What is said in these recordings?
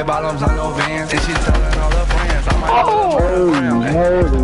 red bottoms on no vans. And she telling all her friends, I might Oh,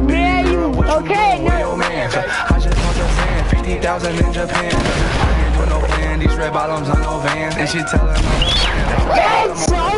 yeah, you okay? No. I just want the sand, 50,000 in Japan. I ain't doing no plan, these red bottoms on no vans. And she telling all her friends, Yes, son.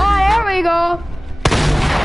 Oh, there we go.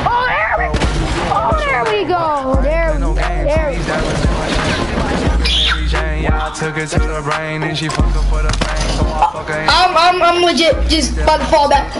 Oh, there we Oh, there we go. There, no there. Yeah, I took her to the brain. And she fuck her for the fame. So I fuck her in I'm, I'm, I'm legit just about to fall back.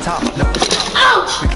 Ouch!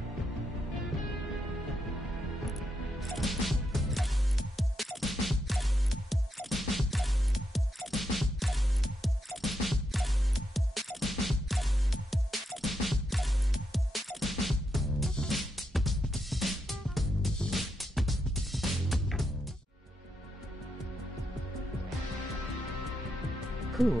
Yo,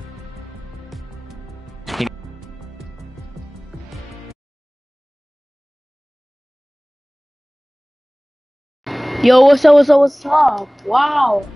what's up, what's up, what's up? Wow.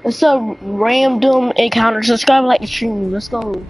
What's up, random encounter? Subscribe, like the stream. Let's go.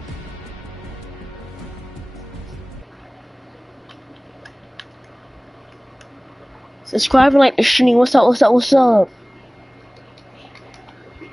Subscribe and like the stream. What's up, what's up, what's up?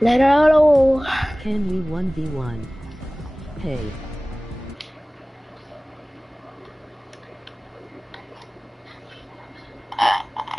Let it out. Can we 1v1? Hey.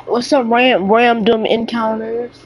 What's up, ram random encounters?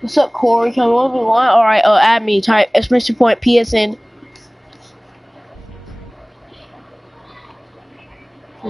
What's up, Corey? Can we one v one? All right, uh, add me. Type exclamation point PSN.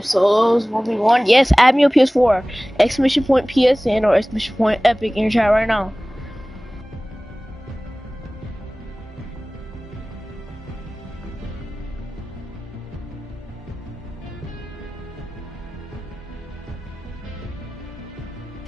Solos one v one. Yes, add me on PS4. Exclamation point PSN or exclamation point Epic in your chat right now.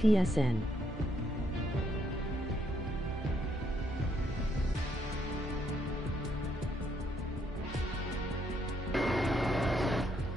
PSN.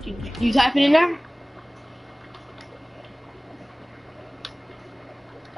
You, you type it in there.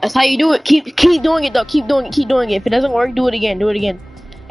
That's how you do it. Keep keep doing it though. Keep doing it. Keep doing it. If it doesn't work, do it again. Do it again.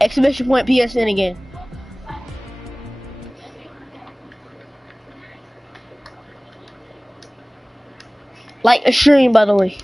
Exclamation point PSN again. Like a stream, by the way.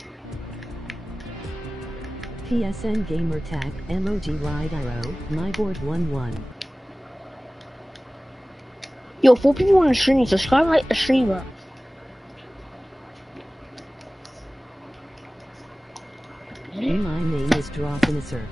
PSN gamer tag emoji wide arrow my board 11. Yo, four people on the stream. Subscribe, like a streamer. My name is Dropinicer.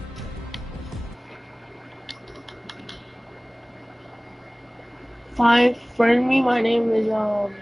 Fine, friend me. My name is um.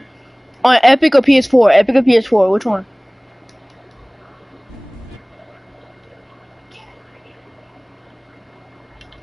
On Epic or PS4? Epic or PS4? Which one?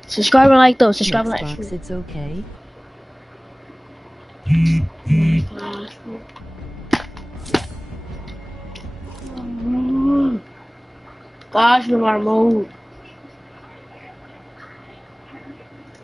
Subscribe and like though. Subscribe and like. Xbox it's okay. Gosh, no matter mode.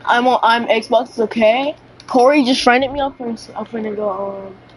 I'm on. I'm Xbox. It's okay. Corey just friended me. I'm finna. I'm finna go. Um.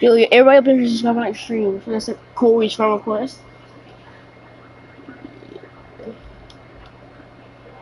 Yo, everybody up here subscribe and like stream. So that's a Corey's friend request.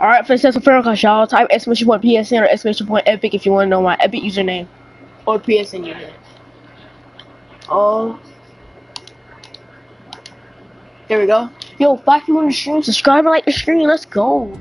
Alright, for the friend request, y'all type exclamation point PSN or exclamation point Epic if you want to know my Epic username or PSN username. Oh. There we go. Yo, five people on stream. Subscribe and like the stream. Let's go.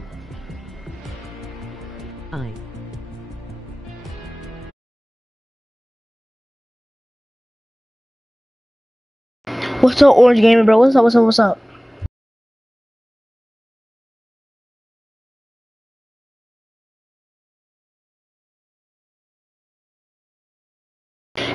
What's up, Orange Gaming, bro? What's up? What's up? What's up?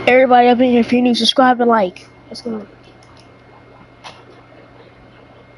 Everybody up in here, if you're new, subscribe and like. Let's go.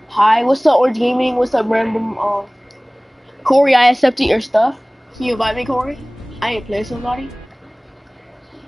Hi, what's up, Orange Gaming? What's up, random? Uh, Corey, I accepted your stuff. Can you invite me, Corey? I ain't play somebody.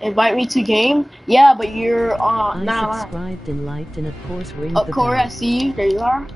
Invite me to game? Yeah, but you're uh I not subscribed and liked and of course ring Oh, the Corey, I see you. There you are.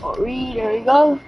Corey, there you go.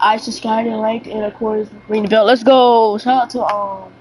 I subscribed and liked, and of course, ring the bell. Let's go. Shout out to um,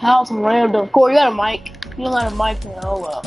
shout out to random. Corey, you got a mic? You don't got a mic? Man. Oh well.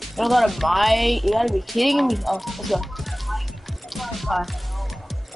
You don't got a mic? You gotta be kidding me. Oh, let's go.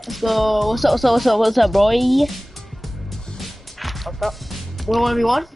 Let's go. What's up? What's up? What's up? What's up, bro? What's up? One one v one.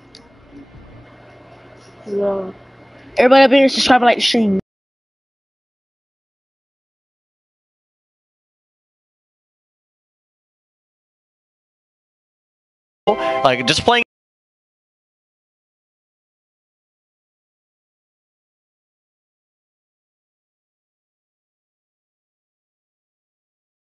Yeah. Everybody up here, subscribe and like the stream. Like just playing.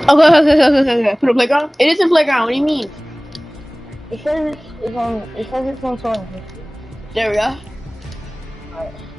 Okay, okay, okay, okay, okay, okay. Put a playground? It isn't playground, what do you mean? It says it's, it's on. It says it's on Sonic. There we go.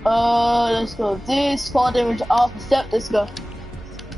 Uh, let's go. This, fall damage off, step, let's go.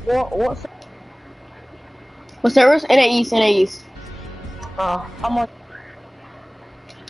What? What's? What servers? NA East, NA East. Uh, I'm on.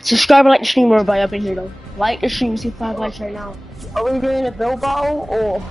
Subscribe and like the stream, everybody up in here though. Like the stream, see five likes right now. Are we doing a build battle or?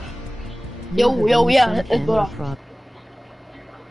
Yo, yo, yeah, some let's go off. prob-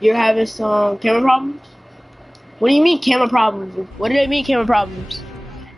You're having some camera problems? What do you mean camera problems? What do they mean camera problems?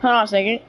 Hold on a second.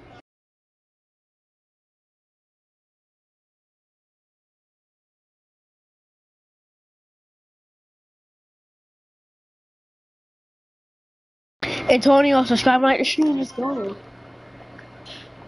Antonio, subscribe like the stream. Let's go.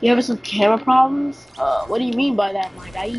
You having some camera problems? Uh, what do you mean by that, my guy?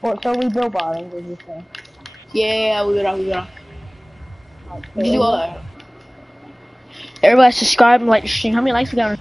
What? So we build battling? Did you say? Yeah, we got, we got. Like, We can do all that. Everybody subscribe and like the stream. How many likes we got? on-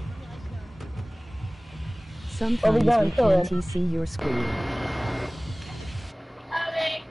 Sometimes going we can't see your screen.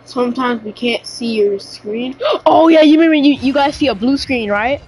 Sometimes we can't see your screen. Oh yeah, you remember you you guys see a blue screen, right?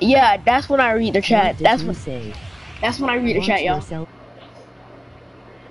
Yeah, that's when I read the chat. What That's you when say? that's when I read the chat, y'all.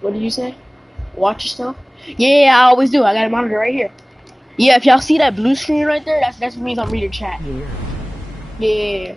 What did you say? Watch yourself. Yeah, I always do. I got a monitor right here. Yeah, if y'all see that blue screen right there, that's that's what means I'm reading chat. Yeah. Yeah.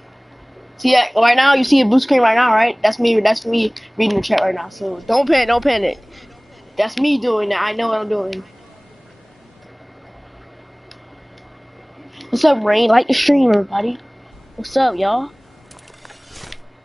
See that right now? You see a blue screen right now, right? That's me. That's me reading the chat right now. So don't panic. Don't panic. That's me doing that. I know what I'm doing. What's up, Rain? Like the stream, everybody. What's up, y'all?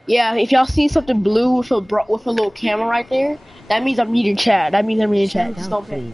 Yeah, if y'all see something blue with a bro- with a little camera right there, that means I'm reading chat. That means I'm reading chat. Shout Just don't panic.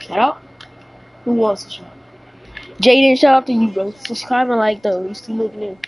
Shout out. Who wants to shout? Jaden, shout out to you, bro. Subscribe and like though. You still look new.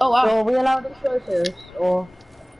Oh wow. So are we allowed explosives or?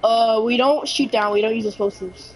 Uh, we don't shoot down. We don't use explosives.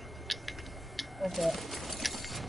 Okay.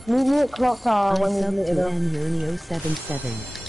Meet me at clock tower I when you sub meet to us. Nernio77.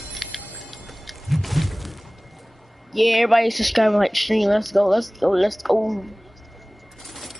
Yeah, everybody subscribe and like stream. Let's go. Let's go. Let's go.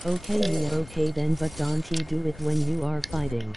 Okay, yeah, okay then, but don't you do it when you are fighting.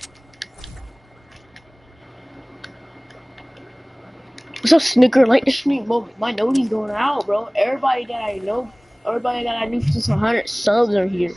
What's up, Snicker? Like this stream. Bro, my noti's going out, bro. Everybody that I know, everybody that I knew for just 100 subs are here.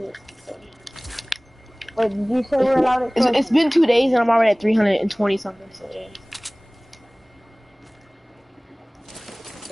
Wait, did you say we're allowed It's, it's been two days and I'm already at 320 something. So yeah.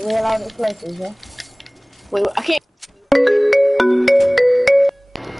We're allowed explosives, yeah? Wait, wait, I can't.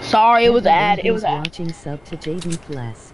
Sorry, it was an ad. It was an ad. watching sub to Jaden Bless.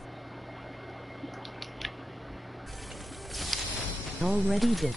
Already did.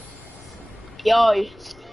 Yo,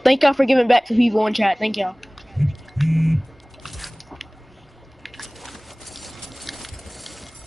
thank y'all for giving back to people in chat. Thank y'all.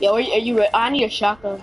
Yo, are you, are you re- I need a shotgun.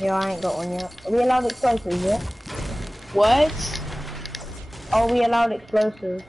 Yeah, I ain't got one yet. Are we allowed explosives, yeah? What? Oh, we allowed explosives.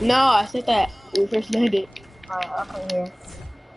No, I said that we first landed. Alright, I can hear.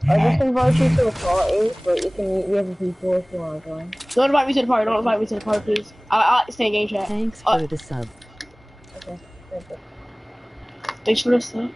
I just invite you to the party, but you can meet the other people if you want to join. Don't invite me to the party. Don't invite me to the party, please. I, I like to stay in game chat. Thanks Uh, for the sub. Okay. Thank you. Thanks for this. Huh?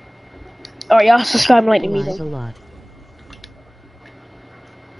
Alright, y'all subscribe and like the Live a meeting. lot.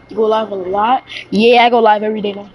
You go live a lot? Yeah, I go live every day now.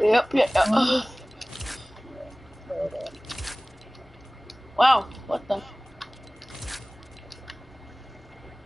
Yep, yep, yep. Wow, what the?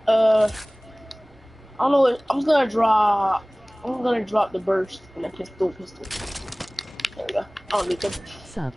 Uh, I don't know. What, I'm just gonna drop. I'm gonna drop the burst and the pistol, pistol. There we go. I don't need them. Sup.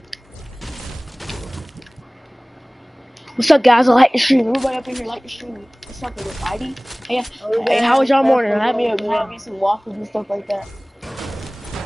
What's up, guys? I like the stream. Everybody up in here like the stream. What's up, with ID? Hey, Oh, hey, yeah, how was y'all morning? what Have me, we a, want. have me some waffles and stuff like that.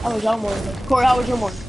How was y'all morning? Corey, how was your morning?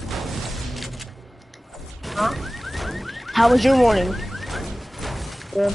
Huh? How was your morning? Good.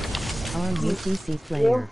Our UTC player.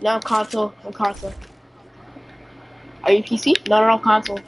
No, I'm console. I'm console. Are you PC? No, no, no, console.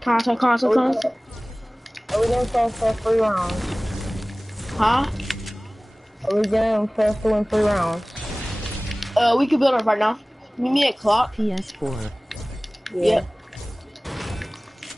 Console, console, console. Are we gonna play for three rounds? Huh? Are we gonna play for in three rounds? Uh, we could build up right now. Meet me at clock. PS4. Yep.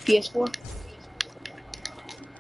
PS4.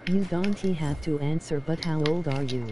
You don't have to answer, but how old are you?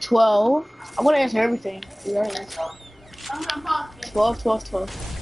12. I'm gonna answer everything. You already know. 12, 12, 12.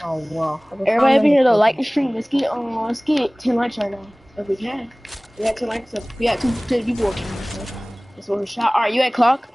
Oh wow. Everybody found up in here though, like the stream. Let's get um, let's get 10 likes right now. If we can. We got 10 likes. We got two, 10 people watching. So that's what we shot. Alright, you at clock?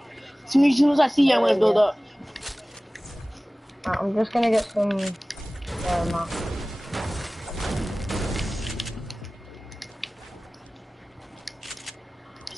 As soon as, soon as I see you, I'm gonna build up. Uh, I'm just gonna get some. Uh,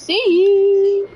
See you.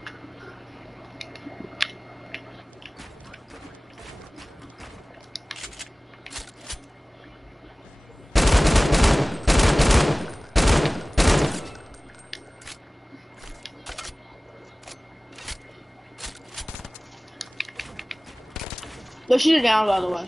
No, shoot it down, by the way.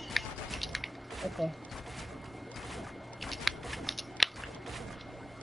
Okay.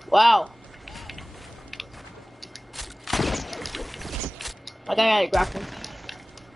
Wow. I got a grapple.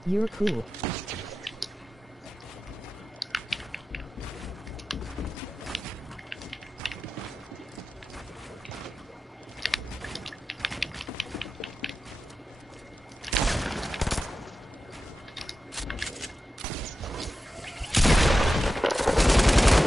You're cool.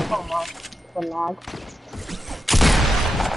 Oh wow. The lag.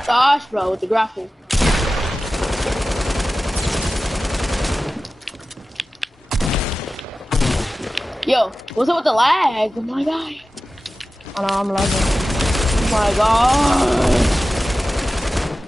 Gosh, bro, with the grapple. Yo, what's up with the lag? Oh my god. Oh no, I'm lagging. Oh my god.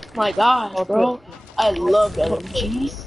Oh My god, oh, bro. I love LMGs.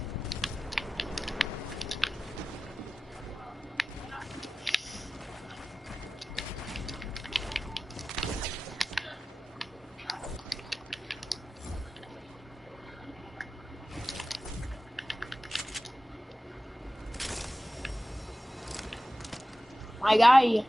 My guy.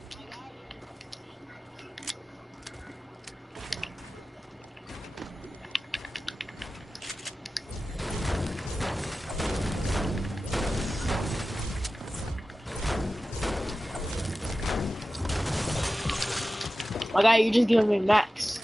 My guy, you're just giving me max.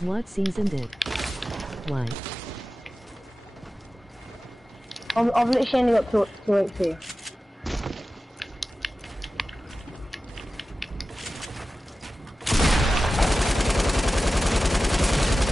What season did? Why? I've, I've literally only got two, two HP.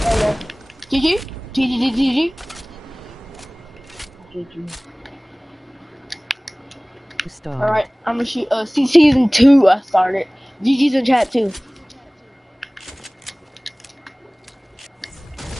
Hello. GG? GG, GG, GG. Star. Alright, I'm gonna shoot, uh, see season two I started. GG's in chat too.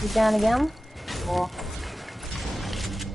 You down again? Or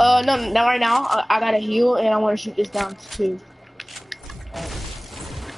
Uh, no, not right now. I, I gotta heal and I wanna shoot this down too.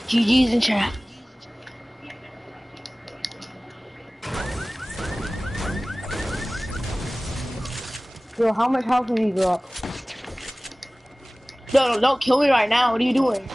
GG's in chat. yo, how much health have you drop? No, no, don't kill me right now. What are you doing?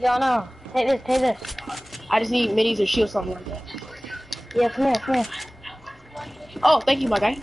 Yo, no. Take this, take this. I just need minis or shield something like that. Yeah, come here, come here. Oh, thank you, my guy.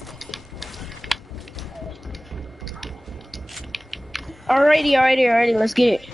Alrighty, alrighty, alrighty. Let's get it.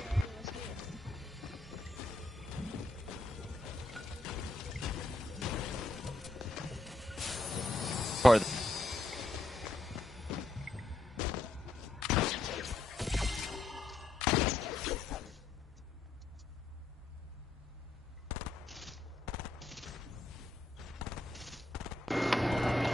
For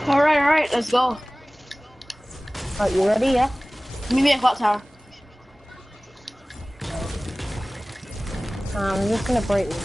Alright, alright. Let's go. Alright, you ready? Yeah. Meet me at clock tower. Um, I'm just gonna break you.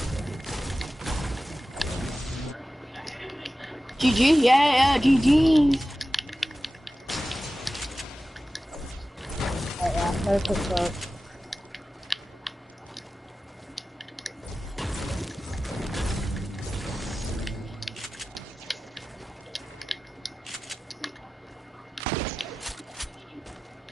GG. Yeah, yeah. GG. Oh, yeah. The.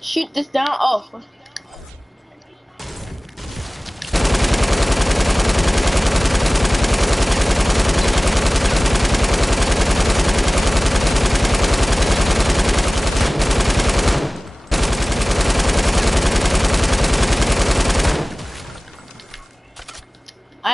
Shoot this down. Oh.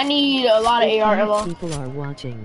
I need a lot of AR ammo. people are watching.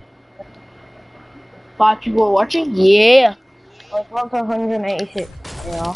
Five people watching? Yeah. It's up to 186. Yeah.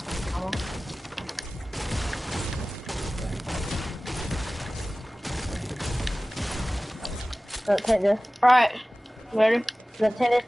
So take this. Alright. Ready? So take this.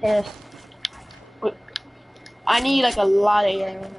Take this. I need like a lot of AR ammo.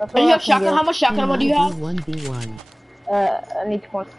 That's Do you have shotgun? How much shotgun ammo do you have? One v one. Uh, I need 20.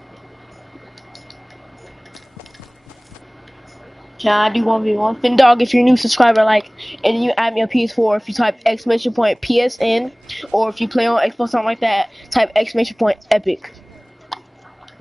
Can I do 1v1? Findog, if you're a new subscriber, like, and you add me on PS4, if you type exclamation point PSN, or if you play on Xbox, something like that, type exclamation point Epic.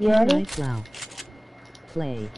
You ready? Night Flow. Play.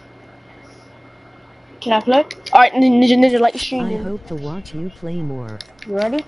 Can I play? Alright, Ninja Ninja, like the I hope to watch you play more. You ready?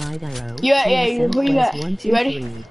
Idiro. Yeah, yeah, you- who you got? One, two, You ready? three.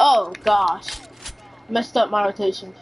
Oh gosh. Messed up my rotation.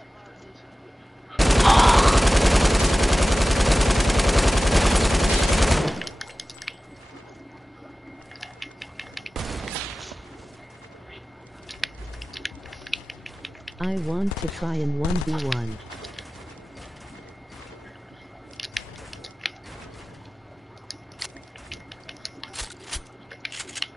I want to try in 1v1.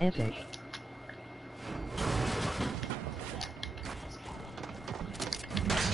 Epic.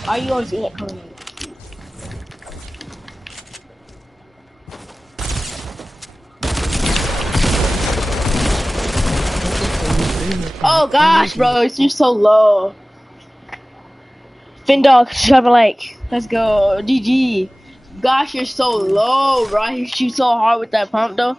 Are you in it coming? Oh gosh, bro, you're so low. Findog, Trevor like, let's go. GG. Gosh, you're so low, bro. You shoot so hard with that pump though.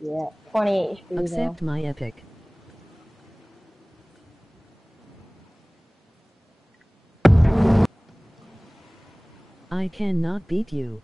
Yeah. 20 HP though. Accept my epic. I cannot beat you.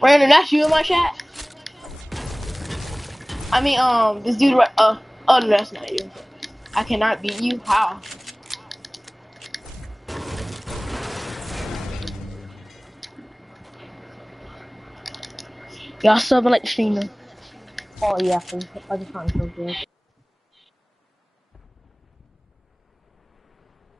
Brandon, that's you in my chat? I mean, um, this dude right, uh, oh, no, that's not you. I cannot beat you? How? Y'all subbing like the stream though. Oh yeah, I just, I just found so good.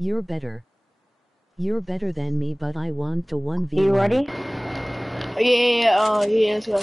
You're better. You're better than me, but I want to 1v1. You ready? Oh, yeah, yeah, yeah, uh, yeah, let's go.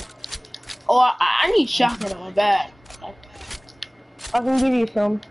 Oh, I, I need shotgun on my back. I can give you some.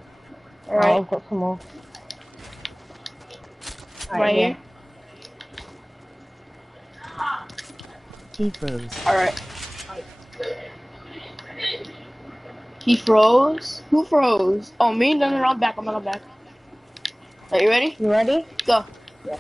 Oh, Alright, I've got some more. right yeah. here. He froze. Alright. He froze? Who froze? Oh, me? No, no, no, I'm back. I'm back. I'm back. Are you ready? You ready? Go. Yeah.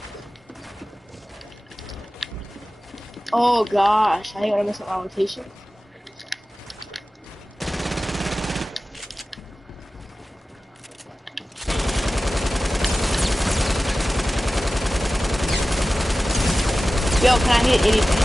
Oh gosh, I think I messed up my rotation. Yo, can I hit anything?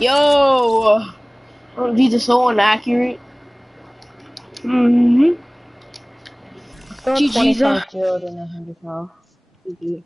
Yo! These are so inaccurate. Mm-hmm. Still GG's 25 up. shield and 100 health. GG.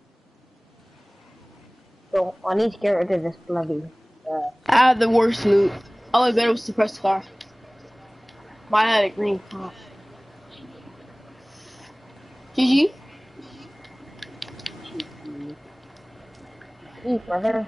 So, I need to get rid of this bloody. Uh, I had the worst loot. All I better was suppress the car. Mine had a green pump. GG? Brother.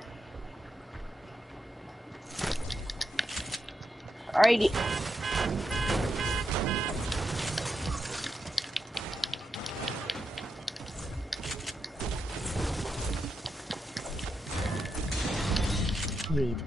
Alrighty. Read.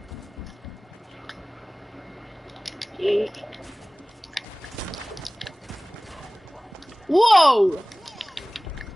Whoa!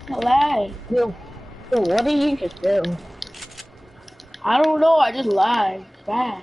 Hello. Yo, yo, what did you just do? I don't know, I just lied. Bad.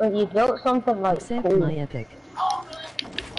Like, you built something like Accept cool. my epic.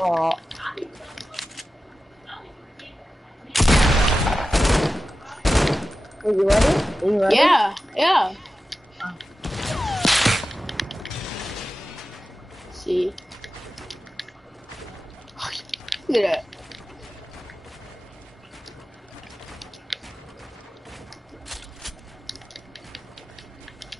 Oh. Are you ready? Are you ready? Yeah, yeah. See. Look at that.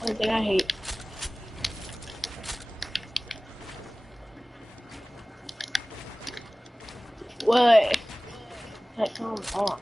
Only thing I hate. What? Sounds on.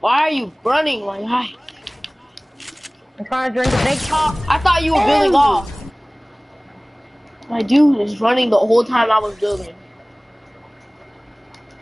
Why are you running like I? I'm trying to drink a big top. I thought you were building off. My dude is running the whole time I was building.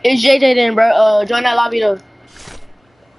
It's JJ then, bro. Uh, join that lobby though.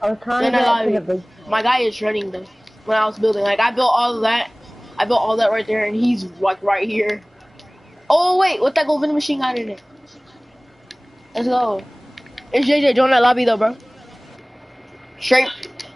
I was trying Join to that lobby. My guy is running though. When I was building, like I built all of that. I built all that right there, and he's like right here. Oh wait, what that gold vending machine got in it? Let's go. It's JJ. Join that lobby though, bro. Straight.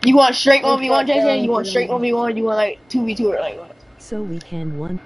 You want straight one v one, JJ? You want straight one v one? You want like two v two or like what? So we can one.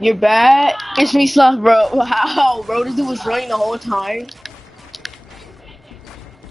You're bad. It's me, Sluff, bro. Wow, bro. This dude was running the whole time.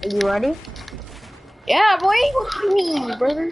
Are you ready? Yeah, boy. What you mean, brother?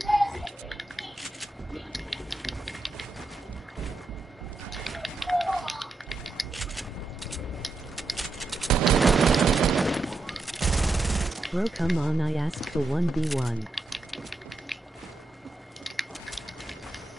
Bro, come on, I asked for 1v1.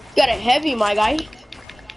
You got a heavy, my guy.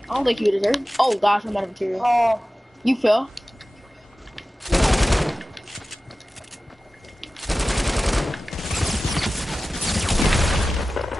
I don't think you deserve. Oh gosh, I'm out of material. Oh, You fell.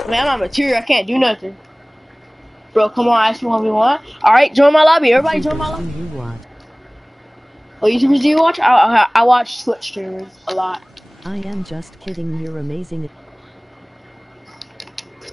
Man, I'm out of material. I can't do nothing. Bro, come on, ask me what we want. All right, join my lobby. Everybody, join my lobby. do you what? What oh, YouTubers do you watch? I, I, I watch Twitch streamers a lot. I am just kidding, you're amazing.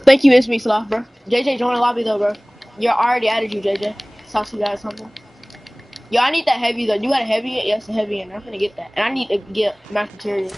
Thank you, it's me, Sloth, bro. JJ, join the lobby though, bro. You're already added you, JJ. Talk to you guys something. Yo, I need that heavy though. You got a heavy? Yes, a heavy, and I'm gonna get that. And I need to get max material.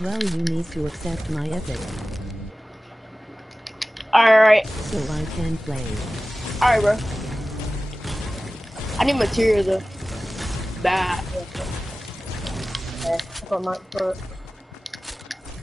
Well, you need to accept my epic, All right, so I can play. all right, bro. I need material though. Bad. okay. I got Max Burke.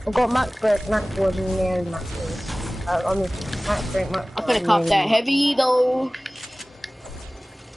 I got Max Burke, Max Woods, and Max. Uh, I mean, Max Burke, Max I'm Woods, gonna cop that heavy though.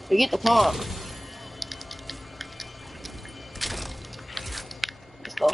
Forget the pump. Let's go.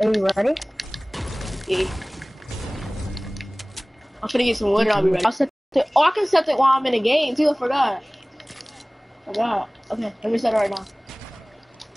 Are you ready? Yeah. I'm gonna get some wood and I'll be ready. I'll set it. Oh, I can set it while I'm in the game too. I forgot. I forgot. Okay, let me set it right now.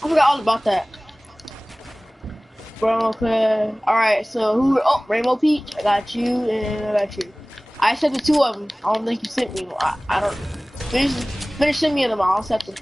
I forgot all about that. Bro, okay. Alright, so who? Oh, Rainbow Peach. I got you, and I got you. I sent the two of them. I don't think you sent me. I, I don't. Finish, finish sending me them. I'll accept them.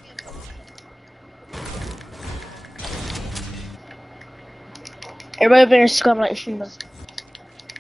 Everybody finish coming like stream.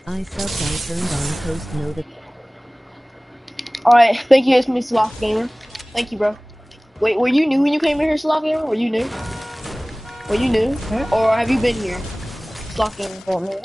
I subbed I turned on post notif. Alright, thank you, it's me, Sloth Gamer. Thank you, bro. Wait, were you new when you came in here, Sloth Gamer? Were you new? Were you new? Or have you been here? Sloth Gamer. For me.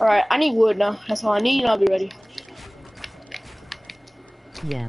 Alright, I need wood now. That's all I need, and I'll be ready. Yeah.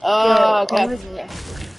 Uh, Yeah, okay. I'm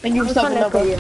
Thank you I'm for subbing trying up, to bro. you.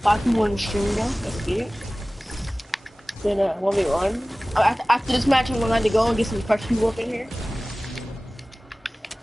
Five people in the stream now. Let's get it. Then, uh, 1v1. Uh, After, after this match, I'm gonna have to go and get some fresh people up in here.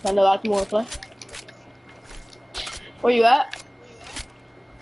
I know a lot of play. Where you at?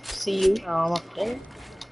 See you. Oh, I'm up there.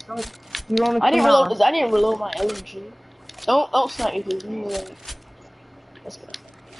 Oh, you wanna? I didn't reload. down? I didn't reload my LMG. Don't don't snipe me, please. Let me reload. Let's go.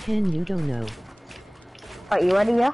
Ken, you don't know. Are you ready, yeah?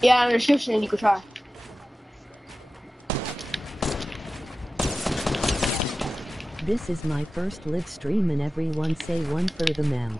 Yeah, I'm in the description. You can try. This is my first live stream and everyone say one for the mem.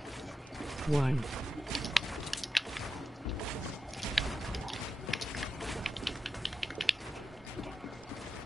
One.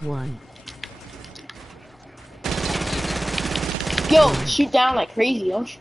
One. Yo, shoot down like crazy, don't you?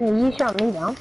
Yeah, you shot me down.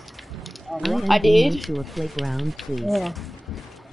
I am I going did. to a playground, please. Yeah.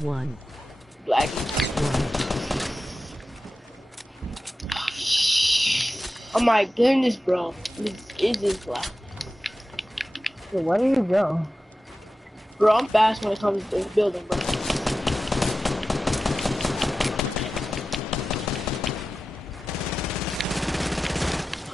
One. Black. One. Oh my goodness, bro. This is this black. So where do you go? Bro, I'm fast when it comes to building, bro.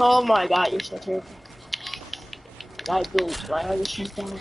Oh my god, you're so terrible. Guy builds, right? I just shoot down.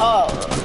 Oh.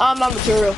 I'm my material.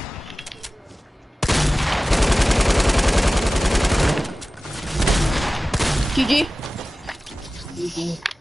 GG.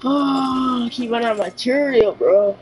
Oh, keep running out of material, bro.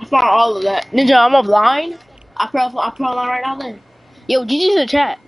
I found all of that. Ninja, I'm offline. I put I put online right now then. Yo, GG's in the chat.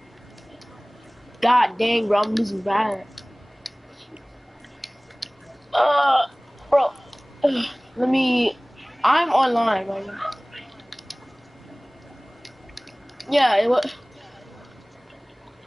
God dang, bro, I'm losing bad. Uh, bro, ugh, let me. I'm online right now. Yeah, it, what?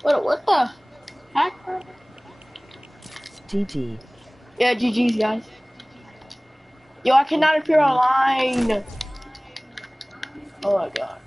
What? What the heck? GG. Yeah, GG's guys. Yo, I cannot appear mm-hmm. online. Oh my god.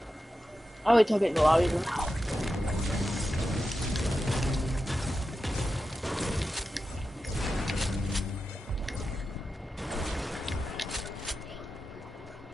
I always took it in the lobby. bro.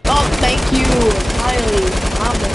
Oh, thank you. Mama.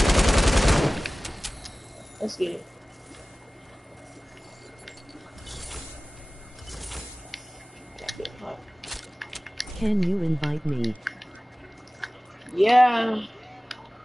Let's get it. Can you invite me? Yeah.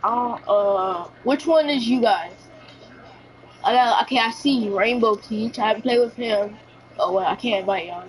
Uh, uh, which one is you guys? I got, okay, I see Rainbow Peach. I haven't played with him. Oh, well, I can't invite y'all.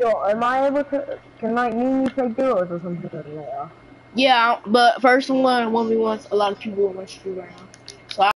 Yo, am I able to, can like me and you play duos or something later? Yeah, but first one, one v ones, a lot of people in my stream right now. So I,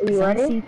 Are you ready?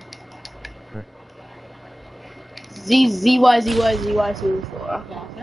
Z Z Y Z Y Z Y two four. Okay, okay.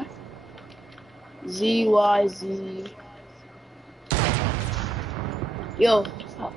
Z Y Z. Yo, stop.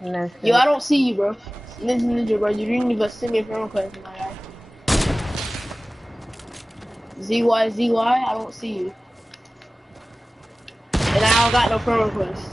No, yo, I don't see you, bro. Ninja Ninja, bro. You didn't even send me a friend request, my guy. Z Y Z Y. I don't see you. And I don't got no friend request.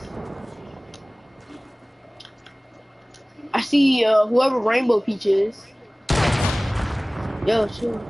I see uh, whoever Rainbow Peach is. Yo, sure.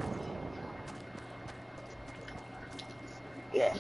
Yeah.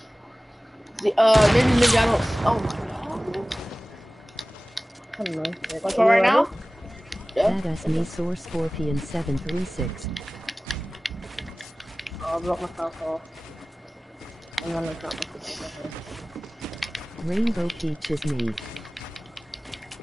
The, uh, Ninja Ninja, I don't. Oh my god. Come on. What's on right now? Yeah. Badass me source Scorpion 736. Oh, I blocked myself off. And then I got myself off. Rainbow Peach is me.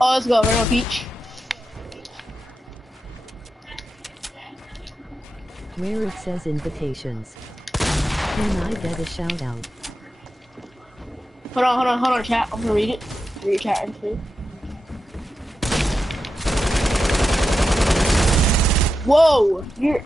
Oh, let's go. Rainbow Peach. Where it says invitations. Can I get a shout out? Hold on, hold on, hold on, chat. I'm gonna read it. Read chat and. Whoa, you're.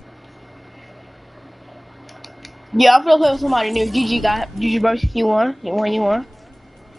Yeah, I'm gonna play with somebody new. GG got GG bro. You won. You won. You won.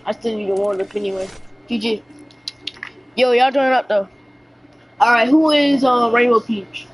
I still need to warm up anyway. GG. Yo, y'all join up though. All right, who is uh, Rainbow Peach?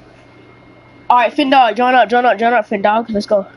All right, Finn Dog, join up, join up, join up, Finn Dog. Let's go.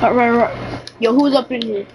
Right, right, right. Yo, who's up in here?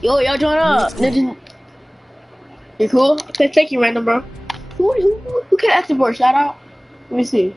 Yo, y'all join up. Ninja. You cool? Okay, thank you, random bro. Who who who can ask for a shout out? Let me see.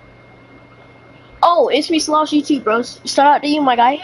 Oh, it's me, Sloshy too, bro. Shout out to you, my guy.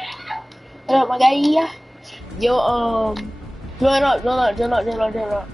What up, my guy? Yeah. Yo, um, join up, join up, join up, join up, join up.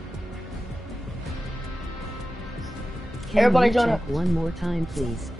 Can Everybody join up. one more time, please?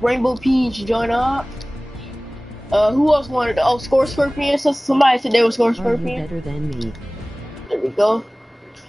Rainbow Peach, join up. Uh, who else wanted? To, oh, Score Scorpion. So somebody said they were Score Scorpion. better than me? There we go.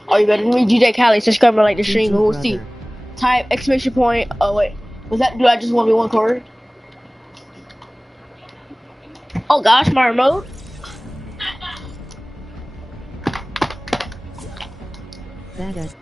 Are you better than me? GJ Cali, subscribe and like the stream. We'll see. Type exclamation point. Oh wait, was that? Do I just want to be one chord? Oh gosh, my remote. That is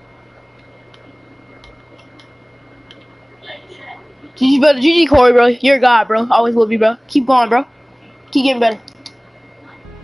GG brother, GG Corey, bro. You're a god, bro. Always will be, bro. Keep going, bro. Keep getting better.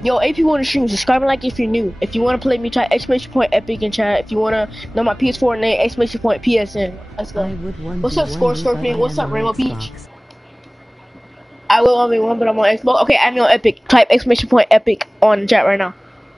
Yo, AP want to stream. Subscribe and like if you're new. If you want to play me, try exclamation point epic in chat. If you want to know my PS4 name, exclamation point PSN. Let's go. I would one What's up, Score Scorpion? What's up, Rainbow Peach? Xbox. I will only one, but I'm on Xbox. Okay, I'm on Epic. Type exclamation point Epic on chat right now.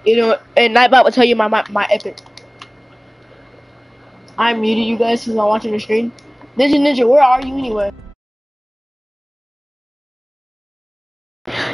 You know, and Nightbot will tell you my my, my Epic. I muted you guys since I'm watching the stream. Ninja Ninja, where are you anyway?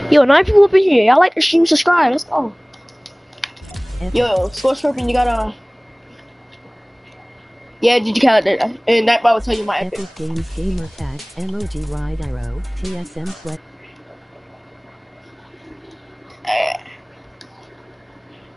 Yo, nine people up in here. Y'all like the stream? Subscribe. Let's go. Epic. Yo, Score Scorpion, you gotta. Yeah, did you count it? And Nightbot will tell you my Epic. Epic Games Gamer Tag, Emoji Wide Arrow, TSM Sweat.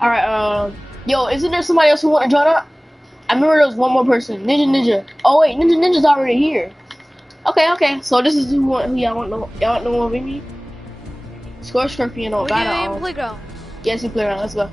All right. Um. Yo, isn't there somebody else who want to join up? I remember there was one more person. Ninja Ninja. Oh wait, Ninja Ninja's already here. Okay, okay. So this is who want who y'all want to y'all want to know with me? Score Scorpion on We got didn't it. even um, play ground. Yes, you play around. Let's go.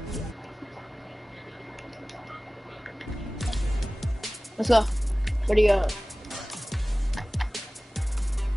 Let's go. Ready up.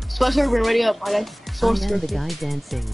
Score Scorpion, ready up, my guy. I Score am the guy dancing.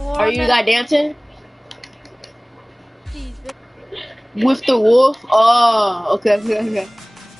Are you the guy dancing Jeez, with the wolf? Oh, okay, okay, okay.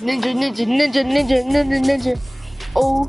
Ninja, ninja, ninja, ninja, ninja, ninja. Oh,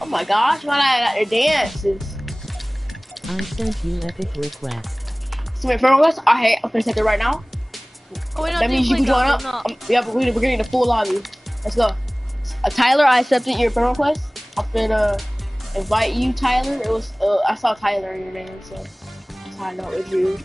oh my gosh, man, I got the dances. I sent you epic request. So my friend request. I hate. I'm gonna take it right now. Oh, wait, no, that means you can join up. no. Um, yeah, but we're, we're getting the full lobby. Let's go. Uh, Tyler, I accepted your friend request. I'm gonna invite you, Tyler. It was uh, I saw Tyler in your name, so that's how I know it was you.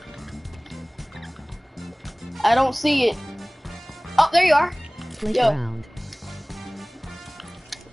I don't see it. Oh, there you are. Playground.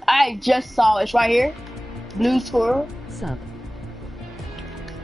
I just saw it. It's right here. Blue squirrel. Sup.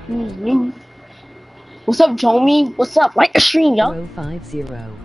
Who's blue? What's up, Jomi? What's up? Like the stream, yo. Zero five zero.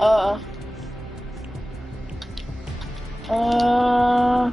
Uh. Uh.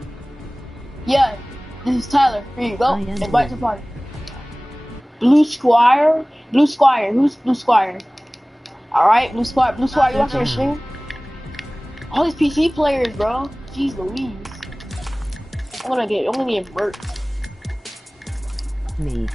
Yeah, this is Tyler. Here you go. Invite to party. Blue Squire. Blue Squire. Who's Blue Squire? All right, Blue Squire. Blue Squire, you watching the stream? All these PC players, bro. Jeez Louise. I'm gonna get. I'm gonna get burnt. Me.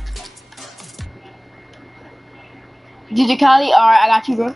Did DJ Kali, alright, I got you, bro.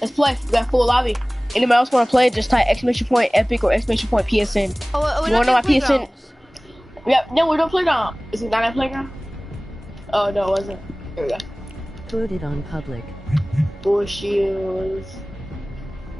Let's play. We got full lobby. Anybody else want to play? Just type exclamation point epic or exclamation point PSN. Oh, oh wait, we You don't wanna know do my PSN? playgrounds. Yep, no, we don't playground. Is it not a playground? Oh, no, it wasn't. There we go. Put it on public.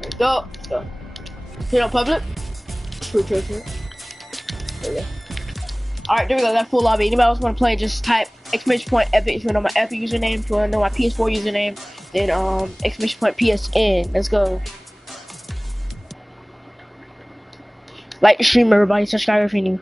There we go. Put it on public. True. There we go. Alright, there we go, got full lobby. Anybody else want to play, just type exclamation point epic if you know my epic username, if you want to know my PS4 username, then um exclamation point PSN. Let's go. Like the stream, everybody. Subscribe if you're new.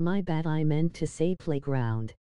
My bad, I meant to say playground.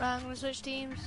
Right, I'm gonna switch teams.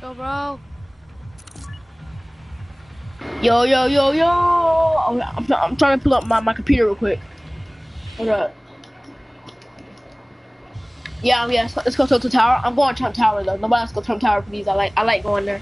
Go, bro. Yo, yo, yo, yo! I'm, I'm, I'm trying to pull up my, my computer real quick. Hold up. Yeah, yeah. Let's, let's go to the tower. I'm going to Trump Tower though. Nobody else go Trump Tower, please. I like I like going there.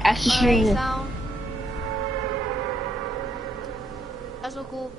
Ask the Alright, stream. down. That's so cool.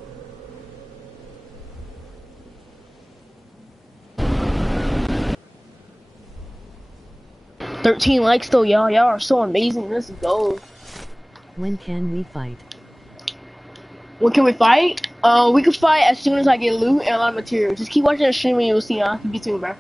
Thirteen likes though, y'all. Y'all are so amazing. Let's go. When can we fight? When can we fight? Uh, we can fight as soon as I get loot and a lot of material. Just keep watching the stream and you'll see. I can get to bro.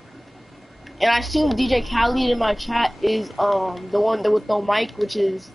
And I assume DJ Khaled in my chat is um the one that with no mic, which is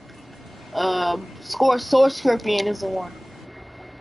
um score source scorpion is the one.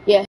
Yeah.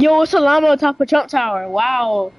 Yo, a llama on top of Trump Tower. Wow.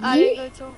I didn't go to.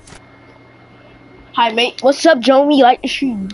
Hi, mate. What's up, Jomi? Like the stream.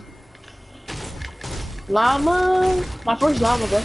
Llama. My first llama, bro.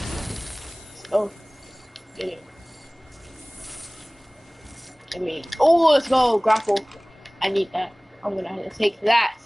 Oh. Get it. I mean, oh, let's go. Grapple. I need that. I'm gonna have to take that.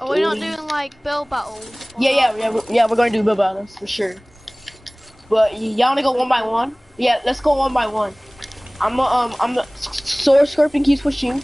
Are we not doing like build battles? Yeah, yeah, yeah, we're, yeah. We're gonna do build battles for sure. But y'all wanna go one by one? Yeah, let's go one by one. I'm a, um, I'm the sword scorpion keeps pushing.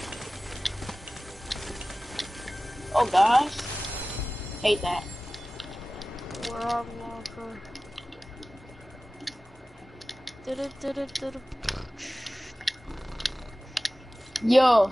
Oh gosh, hate that. Where are we, Walker? Du-du-du-du-du-du. Yo,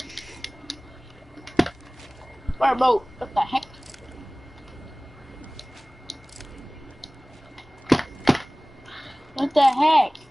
my remote. What the heck? What the heck?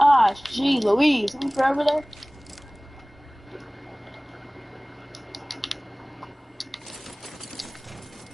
Ah, gee, Louise, I'm forever there.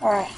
Alright.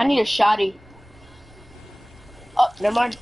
I need a shotty. Oh, never mind.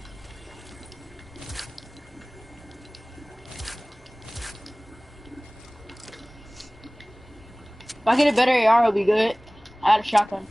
If I get a better AR, it'll be good. I had a shotgun.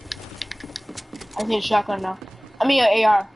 I need a shotgun now. I mean, an AR.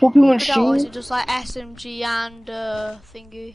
Hope you want I is it just like SMG and uh, thingy?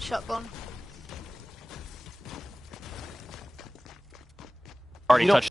Shotgun. Already You touched.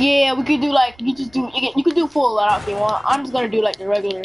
Yeah, we could do like you just do you, can, you could do full loadout if you want. I'm just gonna do like the regular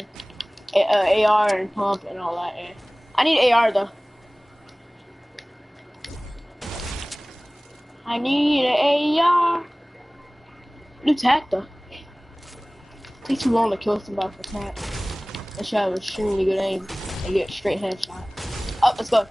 A- uh, AR and pump and all that. Yeah. I need AR though. I need an AR. New tack though. Takes too long to kill somebody for tack. I should have extremely good aim and get straight headshot. Oh, let's go.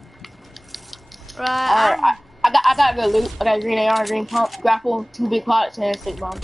Right, I got I got good loot. I got green AR, green pump, grapple, two big pots, and a stick bombs.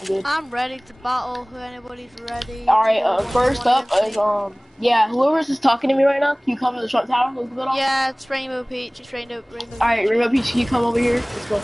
I'm good. I'm, ready to battle. Who anybody's ready. All right. Uh, first up is um yeah whoever's just talking to me right now. Can you come to the Trump Tower? Let's go. Yeah, it's Rainbow Peach. It's Rainbow Rainbow. All right, Rainbow Peach, can you come over here? Let's go.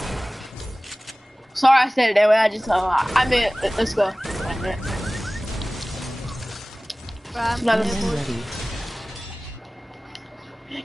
Sorry, I said it that way. I just uh I meant let's go. I meant- Right, I'm Not I a- ready.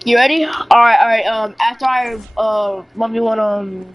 You ready? All right, all right. Um, after I uh one v one um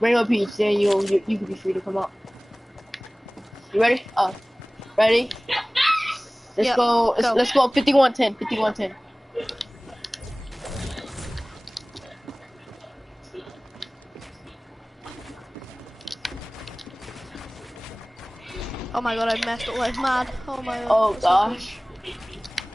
Rainbow Peach, then you you you can be free to come up. You ready? Uh, Ready? Let's Yep, go. Let's, go. let's go. 5110. 5110. Oh my god, I messed up like mad. Oh my god. Oh so good. gosh.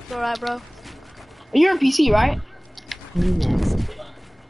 It's alright, bro. You're on PC, right? Next.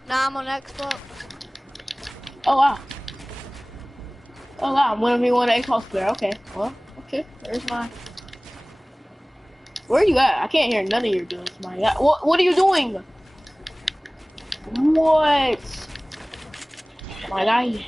Nah, I'm on Xbox. Oh wow. Oh wow, I'm one of me one Xbox player. Okay. Well, okay. There's my. Where are you at? I can't hear none of your guns, my What What are you doing? What? My guy.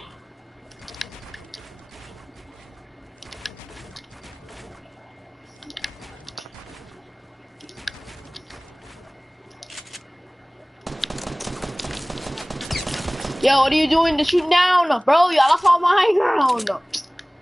Yo, what are you doing to shoot down? Bro, y'all lost all my ground.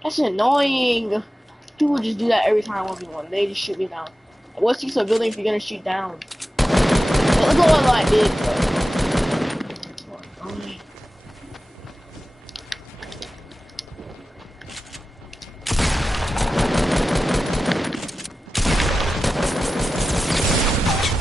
That's annoying. People just do that every time I 1v1. They just shoot me down. What's use of building if you're gonna shoot down? Look at what I did.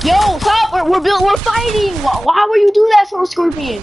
Yo, stop! We're we're, build, we're fighting. Why, why would you do that, so Scorpion?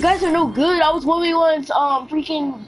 You guys are no good. I was one v one's um freaking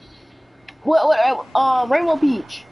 what what uh, um Rainbow Peach.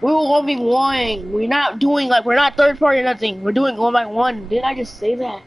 We were one v one. We're not doing like we're not third party or nothing. We're doing one by one. Didn't I just say that?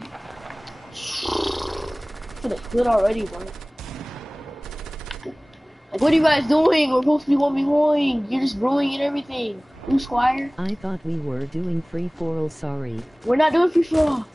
For the good already, bro. Like what are you guys doing? We're supposed to be one v one. You're just ruining everything. Blue Squire. I thought we were doing free for all. Sorry. We're not doing free for all.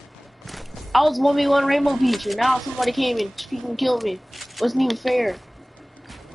I was 1v1 Rainbow Peach, and now somebody came and freaking killed me. Wasn't even fair.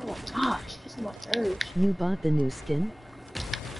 Oh my gosh, this is my nerves. You bought the new skin?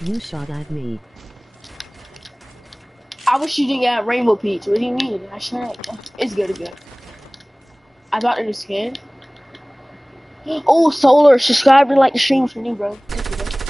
You shot at me. I was shooting at Rainbow Peach. What do you mean? I shot. It's good, it's good. I bought the new skin. Oh, Solar, subscribe and like the stream for me, bro. Thank you, bro.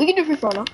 We can do free throw now.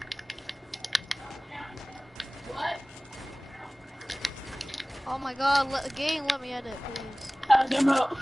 Oh my god, let game let me edit, please. How's your mouth?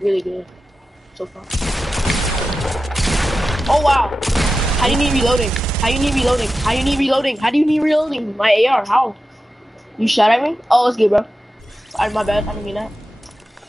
Really good. So far. Oh wow. How do you need reloading? How do you need reloading? How do you need reloading? How do you need reloading? My AR, how? You shot at me? Oh, it's good, bro. Alright, my bad. I didn't mean that.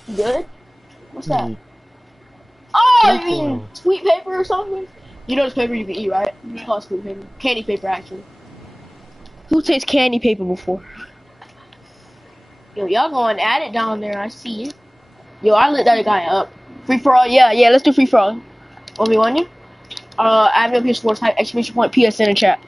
You good? What's that? Me. Oh, you mean sweet paper or something? You know this paper you can eat, right? It's called sweet paper. Candy paper, actually. Who tastes candy paper before? Yo, y'all going at it down there. I see it. Yo, I lit that guy up. Free for all, yeah, yeah. Let's do free for all. One v one you. Uh, add me on PS4. Type exclamation point PSN in chat.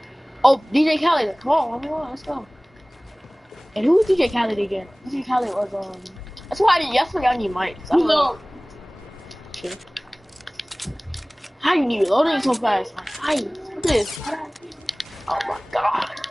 Oh, DJ Khaled, come on, one v one. Let's go. And who was DJ Khaled again? DJ Khaled was um. That's why I didn't. Yesterday I need mics. I don't know. How you need reloading so fast? Hi, look at this. Oh my god.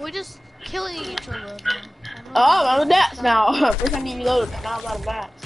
We're just killing each other. Oh, I'm bats now. First I need reloaded, now I'm out of bats.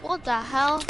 What the hell?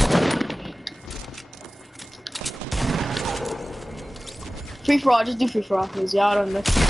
Free for all, just do free for all, please. Yeah, I don't miss the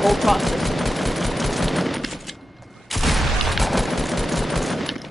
whole process.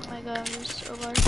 Oh my god, I'm so bad.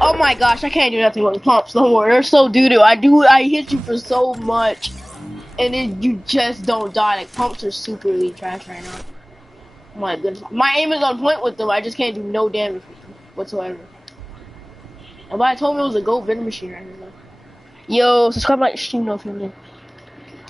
Oh my gosh, I can't do nothing with the pumps no more. They're so doo doo. I do, I hit you for so much, and then you just don't die. Like pumps are super trash right now. Oh my goodness, my aim is on point with them. I just can't do no damage with them whatsoever. Nobody told me it was a gold vending machine right here. though. Yo, subscribe like the stream though if you're.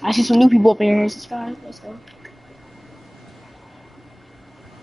I see some new people up in here. Subscribe. Let's go.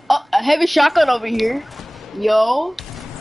Oh, a heavy shotgun over here. Yo,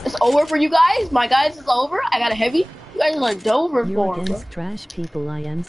it's over for you guys. My guys, it's over. I got a heavy. You guys are like Dover You're for bro. against trash people. I am.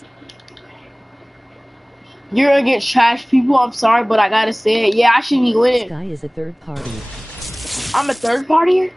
You're against trash people. I'm sorry, but I gotta say it. Yeah, I should be winning. This guy is a third party. I'm a third partier.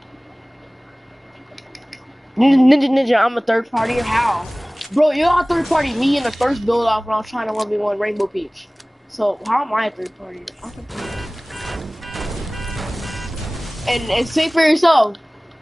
Ninja, ninja. I'm a third party. How? Bro, you're a third party. Me in the first build off when I was trying to 1v1 Rainbow Peach. So how am I a third party? And and say for yourself,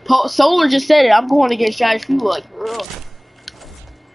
Po- Solar just said it. I'm going against Josh People like for real.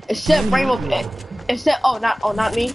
Except Rainbow. Peach. Except oh not oh not me.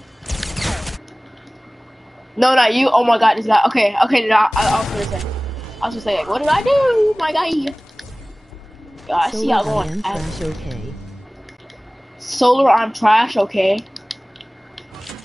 No, not you. Oh my God, this guy. Okay, okay. I, I, I was gonna say. I was gonna say like, what did I do, oh my guy? Yeah, I see how Solar, I going. am trash okay. Solar, I'm trash. Okay.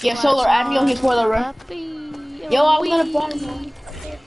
Yeah, Solar, add me on his spoiler room. Yo, oh I was gonna Wee. buy.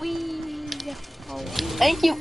Wee. Oh, wee. Thank you.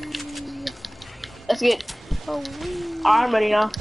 Let's get. Oh. I'm ready now.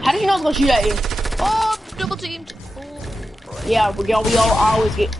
How did you know I was gonna shoot at you? Oh, double teamed. Oh, Yeah, we all we all always get.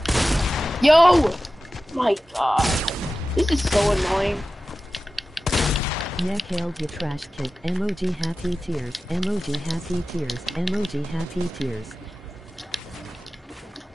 Yo, my God, this is so annoying. Yeah, killed your trash kid. Emoji happy tears. Emoji happy tears. Emoji happy tears.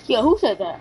Yeah, who said that?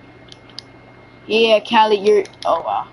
Yeah, Callie, you're. Oh wow.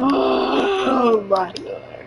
Oh my God.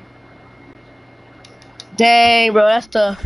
Dang, bro, that's tough.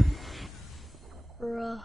bruh.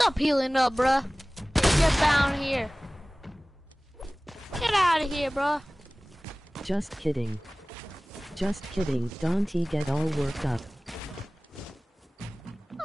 Stop healing up, bruh. Get down here. Get out of here, bruh. Just kidding. Just kidding. Don't he get all worked up?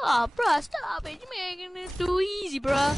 Oh, bruh, stop it. You're making it too easy, bruh.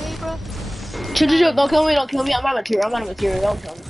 Hey, bruh. Chill, chill, chill. Don't kill me. Don't kill me. I'm not material. I'm not material. Don't kill me.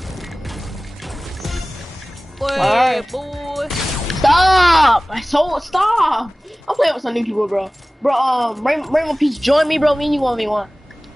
Boy, Alright. boy. Stop! I so stop. I'm playing with some new people, bro. Bro, um, Rainbow, Rainbow Peach, join me, bro. Me and you one v one.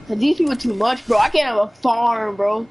Cause these people too much, bro. I can't have a farm, bro.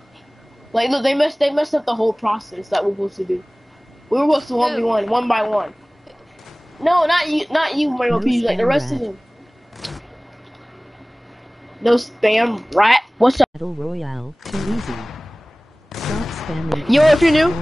Like, look, they messed, they messed up the whole process that we're supposed to do. We were supposed to one v one, one by one. No, not you, not you, Rainbow No Peach. Like the rest of them. No spam rat. What's up? Battle Royale. Too easy. Stop spamming. Yo, if you're new.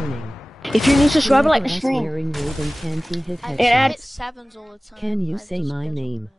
If you're new, subscribe and like the stream. wearing Raven can't I And add- sevens all the time. Can you I say my name?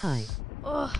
Hi. Ugh.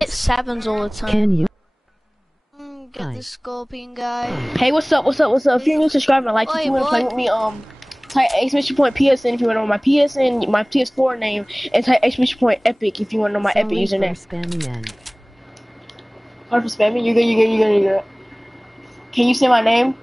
Hit sevens all the time. Can you? Mm, get Hi. the scorpion guy. Hey, what's up? What's up? What's up? If you're new, subscribe and like. If you want to play with me, um, type exclamation point PSN if you want to know my PSN, my PS4 name, and type exclamation point Epic if you want to know my Epic Sorry username. for spamming and Hard for spamming. You're good. You're good. You're good. You're good. Can you say my name?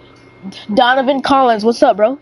Donovan Collins. What's up, bro?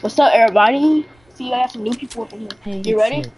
What's up, everybody? See, I got some new people up in here. Hey, You ready? Smith.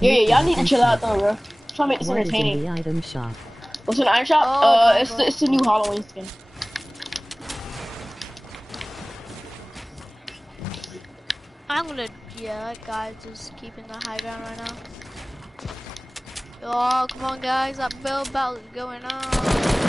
Yeah, yeah. Y'all need to chill out though, bro. Try to make this What is in entertaining. the item shop? What's an the iron shop? Oh, uh, it's God. the, it's the new Halloween skin. I'm gonna, yeah, guy's just keeping the high ground right now. Oh, come on, guys, that build battle is going on.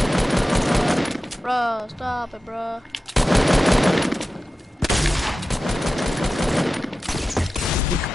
Bruh, stop it, bruh.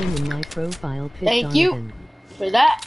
In my profile pic. Thank you. For that,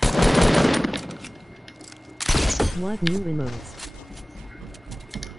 What new emotes?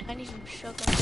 I need some shotgun. I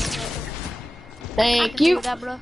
thank you. that, bruh.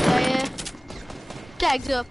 Yeah, yeah. Tags up.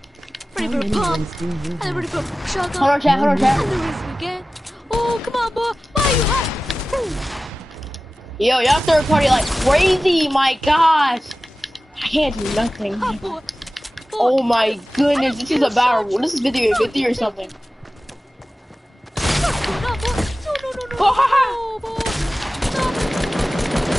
Ready How for a many pump. ones do you And then ready for a shotgun. Hold on, chat. Hold on, chat. And the rest again. Oh, come on, boy. Why are you hot? Yo, y'all third party like crazy. My gosh, I can't do nothing. Hot boy. Oh my goodness, this is a battle. This is 50 or 50 or something.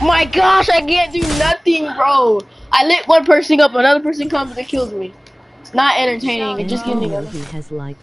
My gosh, I can't do nothing, bro. I lit one person up, another person comes and kills me. It's not entertaining. It just gives me. together. he has like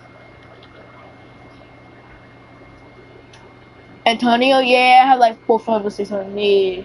Antonio, yeah, I have like four, five, or six hundred. Yeah.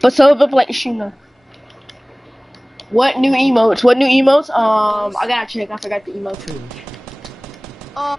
But so up like Shuna. What new emotes? What new emotes? Um, I gotta check. I forgot the emote. true. Oh,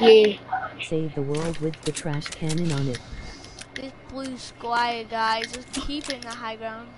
Yeah. Save the world with the trash cannon on it. this blue squire guys is keeping the high ground.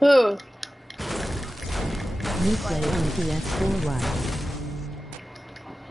Who? You play on PS4 right?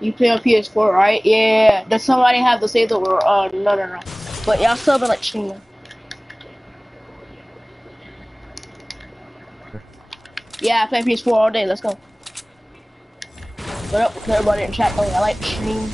You play on PS4, right? Yeah. Does somebody have to save the world? Uh, no, no, no. But y'all still been like Shuna. Yeah, I play PS4 all day. Let's go. What up with everybody in chat? Oh, I like stream.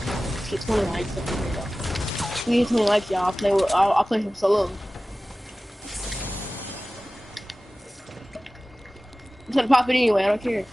Get 20 likes. We get 20 likes, y'all. I'll play with, I'll, I'll play him solo. I'm gonna pop it anyway, I don't care.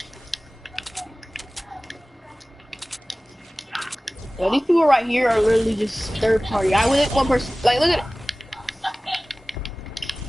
These people right here are literally just third party. I it, one person. Like, look at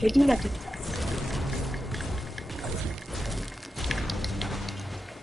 it. Do nothing.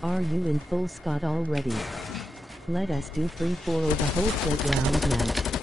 Are you in full Scott already? Let us do free for the whole playground now.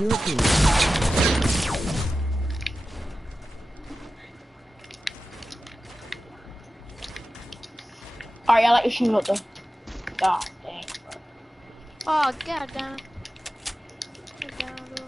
European. Alright, I like your shoe note though. God dang. Oh, god damn. God.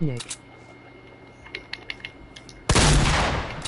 Nick,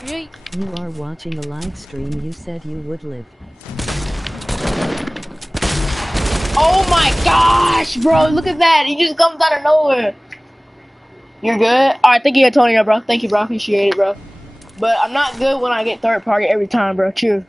Yeet. you are watching a live stream you said you would live. Oh my gosh, bro! Look at that. He just comes out of nowhere. You're good. All right, thank you, Antonio, bro. Thank you, bro. Appreciate it, bro. But I'm not good when I get third party every time, bro. True.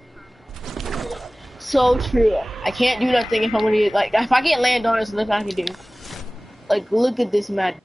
So true. I can't do nothing if I'm gonna get like if I get land on, it, there's nothing I can do. Like, look at this match.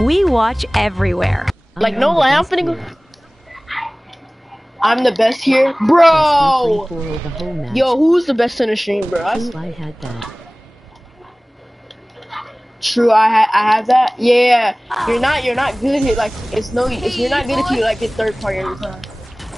We watch everywhere. Like, no lie, I'm finna go- I'm the best here, bro. free for the whole match. Yo, who's the best in the stream, bro? I Ooh, I had that. True, I ha I have that. Yeah, you're not you're not good at like it's no it's, you're not good if you like get third party every time.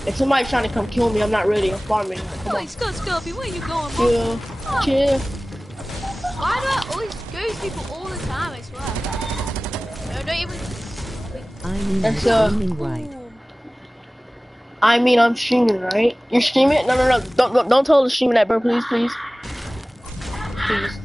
If somebody's trying to come kill me, I'm not ready. I'm farming. Like, come Boy, on, Scott Scubby, where you going, bro? chill, chill. Why do I always go to people all the time, I swear? No, don't even... I mean, That's, you're uh, streaming right. I mean, I'm streaming, right? You're streaming? No, no, no. Don't don't, don't tell the streaming that, bro. Please, please, please.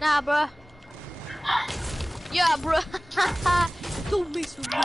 Nah, bruh. Yeah, bruh. Don't mess with me.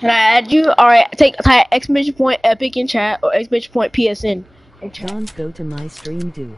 Can I add you? All right, take type exclamation point epic in chat or exclamation point PSN in chat. Don't go to my stream, do.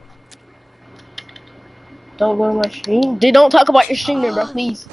Don't go to my stream. Dude, don't talk about your stream, then, bro. Please.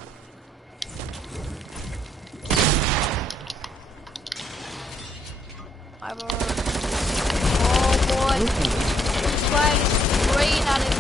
Bye, bro. Oh, boy. This guy is spraying at it.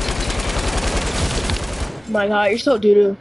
My God, you're so doo doo.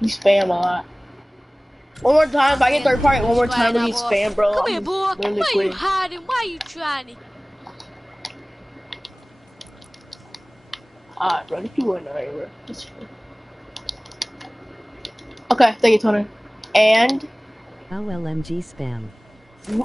You spam a lot. One more time, if I get third party, one more time, Spraying we spam, bro. Come I'm here, boy. literally Why are you quitting. hiding? Why are you trying to... Alright, bro, these people are annoying, bro. That's true. Okay, thank you, Tony. And How LMG spam.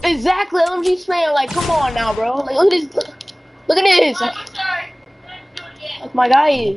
exactly LMG spam. Like, come on now, bro. Like, look at this. Look, look at this. Like, like my guy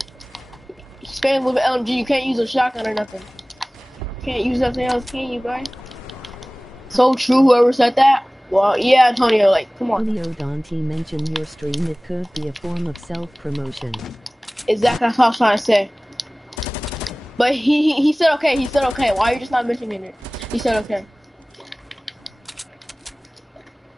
spams with LMG. You can't use a shotgun or nothing. Can't use nothing else, can you, bro? So true. Whoever said that. Well, yeah, Antonio. Like, come on. Julio Dante mentioned your stream. It could be a form of self-promotion. Exactly what I was trying to say. But he, he he said okay. He said okay. Why are you just not mentioning it? He said okay.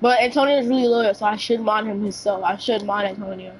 But Antonio is really loyal, so I should mod him himself. I should mod Antonio.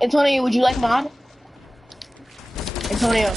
Antonio, would you like mod? Antonio.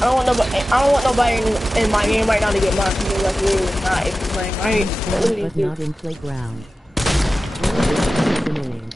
I don't want nobody. I don't want nobody in, in my game right now to get mod. Because like really not if you're playing right. Look at these but dudes. not in playground. Well, this is.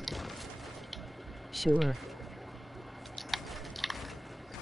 Sure.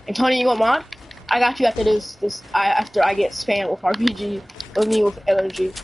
Antonio, you want mod? I got you after this. This I, after I get spam with RPG with me with LMG.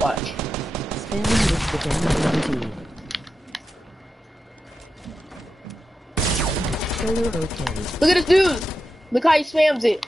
Watch. Spamming with the damn. Okay. Look at this dude. Look how he spams it.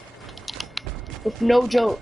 With no joke.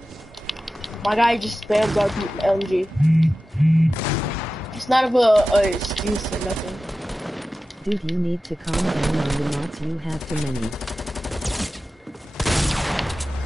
My guy just spams RP LMG. It's not of a, a excuse or nothing. Dude, you need to calm down on the mods you have too many.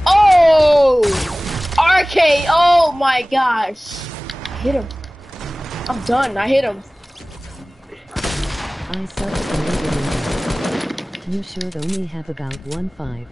Oh! RK! Oh my gosh. I hit him. I'm done. I hit him. I suck You should only have about one five.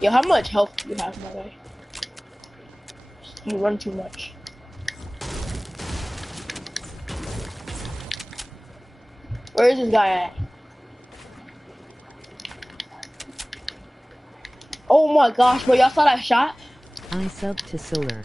Yo, how much health do you have, my guy? You run too much. Where is this guy at? Oh my gosh, bro, y'all saw that shot? I sub to Solar.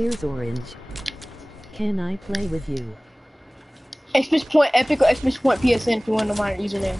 Cheers, Orange. Can I play with you? Xbox Point Epic or Xbox Point PSN if you want to my username.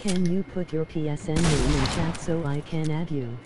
Can you put your PSN name in chat so I can add you?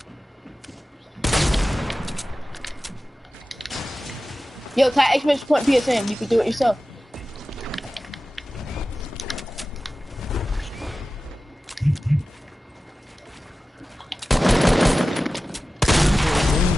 Yo, type Xbox Point PSN, you can do it yourself.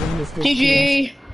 When is his GG.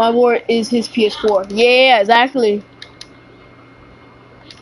My ward is his PS4. Yeah, exactly.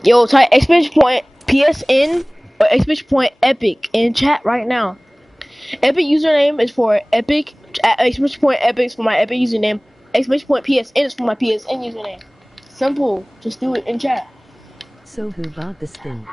Yo, type exclamation point PSN or exclamation point Epic in chat right now. Epic username is for Epic. uh, Exclamation point Epic is for my Epic username. Exclamation point PSN is for my PSN username. Simple. Just do it in chat. So who bought the skin?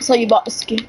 So you bought the skin.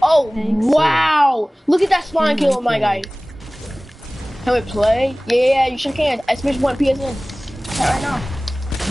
Oh Thanks, wow! Look at that spawn kill, my guy. Can we play? Yeah, you sure can. Exclamation one PSN. Right now.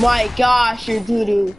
My gosh, you're doo doo.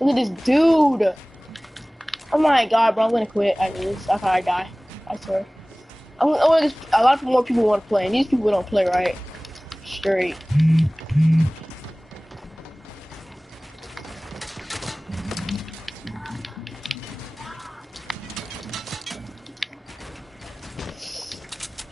Look at this dude. Oh my god, bro, I'm gonna quit I this. I die. I swear. I I want a lot more people want to play, and these people don't play right. Straight.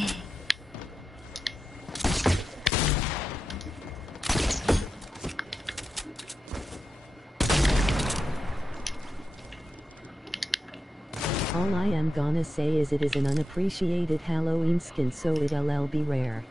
All I am gonna say is it is an unappreciated Halloween skin so it'll be rare.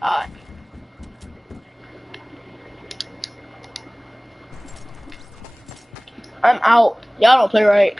Uh, I'm out. Y'all don't play right.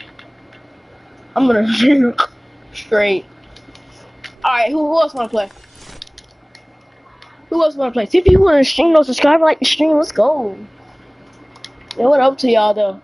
I'm gonna straight. Alright, who, who else wanna play? Who else wanna play? See if you wanna stream, no subscribe, like the stream, let's go. Yeah, what up to y'all though?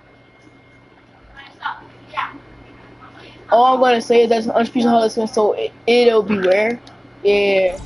All I'm gonna say is that's an unspeakable holiday, so it, it'll be rare. Yeah.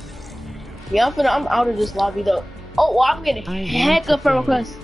Yeah, I'm finna, I'm out of this lobby though. Oh, well, I'm getting I heck of play. requests.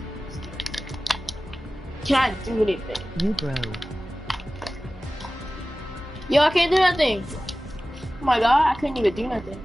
Can I do anything? You bro. Yo, I can't do nothing. Oh my god, I couldn't even do nothing.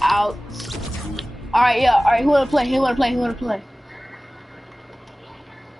Out. Alright, yeah, alright, who wanna play? Who wanna play? Who wanna play?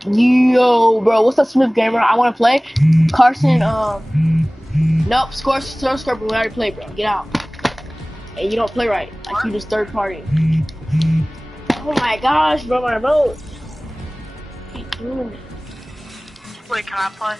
Yo, bro, what's up, Smith Gamer? I wanna play. Carson, um. Nope, score, score, score, but we already played, bro. Get out. And you don't play right. Like, you just third party. Oh my gosh, bro, my remote. Keep doing it. Wait, can I play?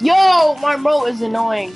Yo, my remote is annoying.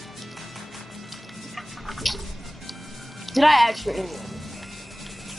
Did I ask for any?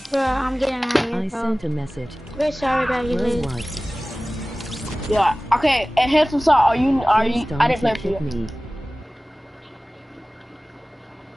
Bro, I'm getting out of I here, bro. sent a message. We're sorry about you, Where Liz. Yeah. Okay. And handsome saw, are you? Are Please you? I didn't play for you. me.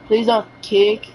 Please don't kick.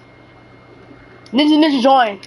Ninja Ninja join.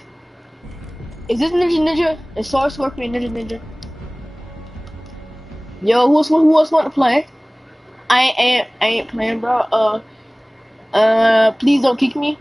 Is this Ninja Ninja? Is Sword Scorpion Ninja Ninja? Yo, who else? Who else want to play? I ain't. I ain't playing, bro. Uh. Uh. Please don't kick me.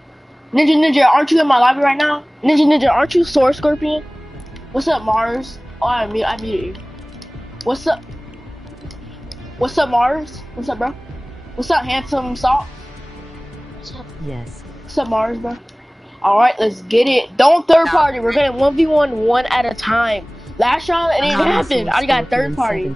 Ninja Ninja, aren't you in my lobby right now? Ninja Ninja, aren't you Sword Scorpion? What's up, Mars? Oh, I mute. I muted you. What's up? What's up, Mars? What's up, bro? What's up, handsome salt? Yes. What's up, Mars, bro? Alright, let's get it. Don't third party. We're getting 1v1 one at a time. Last round, it didn't happen. I got third party.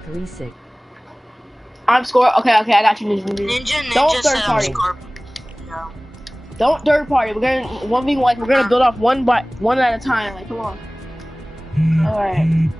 I'm score. Okay, okay, I got you, Ninja Ninja. Ninja Ninja Don't third party. No. Don't third party. We're gonna 1v1. Like, we're gonna uh-huh. build off one by one at a time. Like, come on. Alright.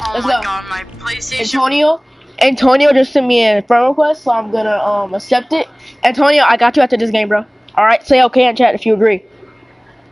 Oh Let's my go. god, my PlayStation. Antonio. Antonio just sent me a friend request, so I'm gonna um accept it. Antonio, I got you after this game, bro. Alright, say okay in chat if you agree.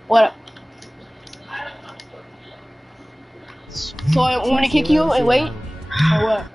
What up? So I want to kick you and wait? Or what?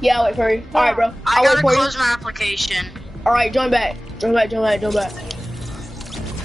Yeah, I'll wait for you. Alright, bro. I I'll wait gotta for you. close my application. Alright, join back. Join back, join back, join back.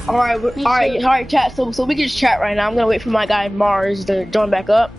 All right, all right, all right, chat. So, so we can just chat right now. I'm gonna wait for my guy Mars to join back up.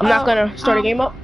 I'm not Oh, gonna start a um, game up.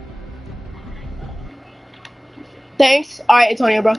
Thanks. All right, Antonio, bro.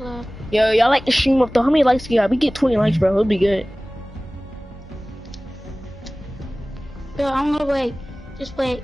Uh, Yo, y'all like the stream up though? How many likes we got? We get 20 likes, bro. It'll be good. Yo, I'm gonna wait. Just wait.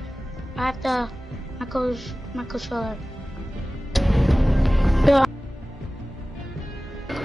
I have to. My coach, my controller.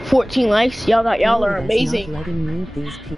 14 likes. Y'all got y'all are amazing, Not letting mute these people.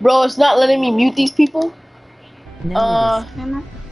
bro. It's not letting me mute these people. Uh,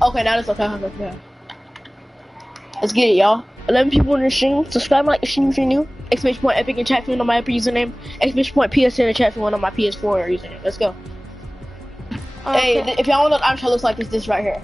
okay, now it's okay. okay, okay. Let's get it, y'all. 11 people in the stream. Subscribe, like stream if you're new. Exclamation point epic in chat if you want my epic username. Exclamation point PS in the chat if you want my PS4 username. Let's go. Hey, Okay. th- if y'all want to I'm sure looks like this, this right here.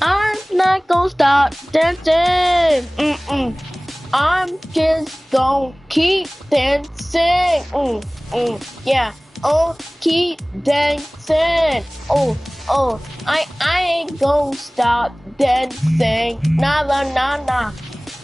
I'm not gonna stop dancing. Mm-mm. I'm just gonna keep dancing. Mm, mm, yeah. Oh, keep dancing. Oh, oh. I, I ain't gonna stop dancing. Nah, nah, nah, nah.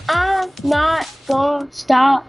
I'm not gonna stop.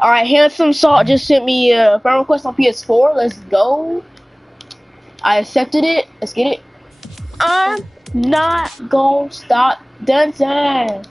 All right, handsome salt just sent me a friend request on PS4. Let's go. I accepted it. Let's get it. I'm not gonna stop dancing.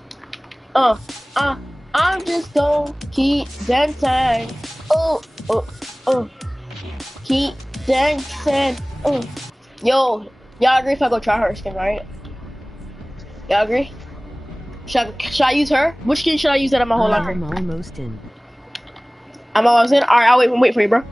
Uh, uh, I'm just gonna keep dancing. Oh, oh, oh. Keep dancing. Oh. Yo, y'all agree if I go try her skin, right? Y'all agree? Should I, should I use her? Which skin should I use out of my whole life? I'm almost in. I'm always in. Alright, I'll wait, wait for you, bro.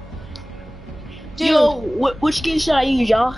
Dude, Yo, wh- which skin should I use, y'all?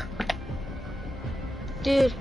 dude.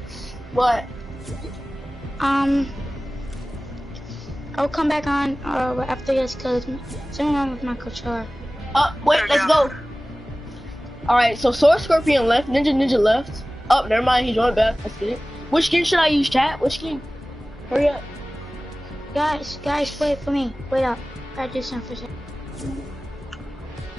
What? Um, I'll come back on uh, after this because something wrong with my controller. Uh, wait, let's go. go. Alright, so Sword Scorpion left, Ninja Ninja left. Oh, never mind, he joined back. Let's get it. Which skin should I use, chat? Which skin? Hurry up. Guys, guys, wait for me. Wait up. Gotta do something for a second.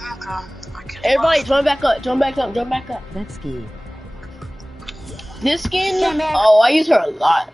Okay. I can Everybody, join back up, join back up, join back up. Vetsky. This skin? Oh, I use her a lot.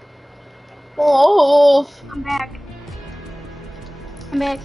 Oh, I'm back. I'm back.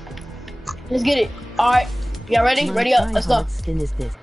let's get it. Alright, y'all ready? My Ready up, let's go. try-hard skin is this.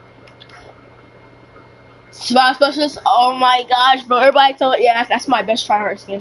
Survival Specialist? Oh my gosh, bro. Everybody told yeah, that's, that's my best try hard skin.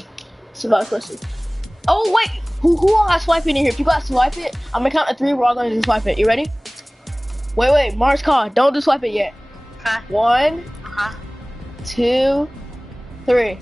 Survival Specialist. Oh, wait. Who, who all got swipe in here? If you got swipe it, I'm gonna count to three. We're all gonna just swipe it. You ready? Wait, wait. Mars call. Don't do swipe it yet. Okay. One, Uh-huh. two, three.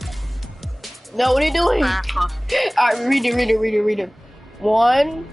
No, what are you doing? Alright, read it, read it, read it, read it. One,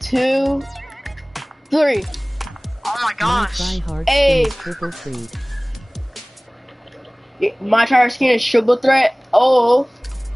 two, three. Oh my My gosh. try-hard Hey. triple My tire skin is triple threat. Oh,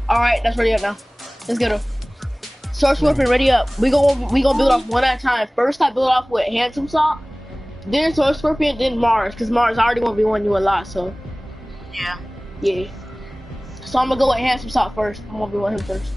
all right, that's ready up now. Let's get her. Sword Scorpion, ready up. We gon' we gonna build off one at a time. First, I build off with Handsome Salt, then Sword Scorpion, then Mars, cause Mars already won't be one you a lot. So Yeah. yeah. So I'm gonna go with Handsome Sock first. I'm gonna be with him first.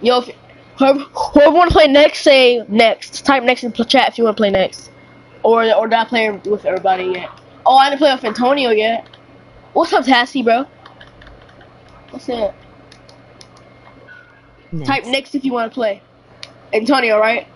Yo, if, whoever, whoever wanna play next, say next. Type next in the chat if you wanna play next, or or did I play with everybody yet? Oh, I didn't play with Antonio yet. What's up, Tassie, bro? What's it? Next. Type next if you want to play. Antonio, right?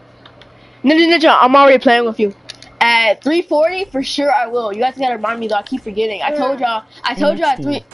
Ninja Ninja, I'm already playing with you. At 340, for sure I will. You guys gotta remind me though. I keep forgetting. I told y'all. I told y'all at three.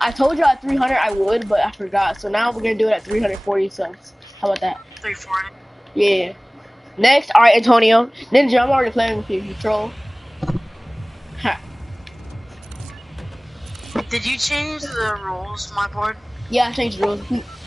I told y'all at 300 I would, but I forgot. So now we're gonna do it at 340 subs. How about that? 340. Yeah. Next, all right, Antonio. Ninja, I'm already playing with you. You troll. Ha. Did you change the rules, my board? Yeah, I changed the rules.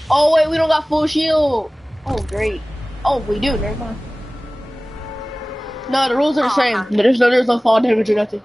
Oh wait, we don't got full shield. Oh great. Oh, we do. Never mind. No, the rules are the Oh, same. okay. There's no, there's no fall damage or nothing.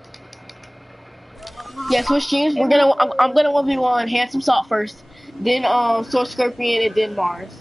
Yeah, switch teams. We're gonna, I'm, I'm gonna one v one handsome salt first, then um sword scorpion, and then Mars.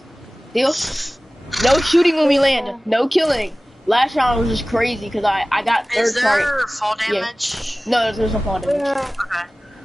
Deal. No shooting when we land. No killing. Last round was just crazy because I, I got third Is party. there fall Yeah. damage? No, there's, there's no fall damage. Okay.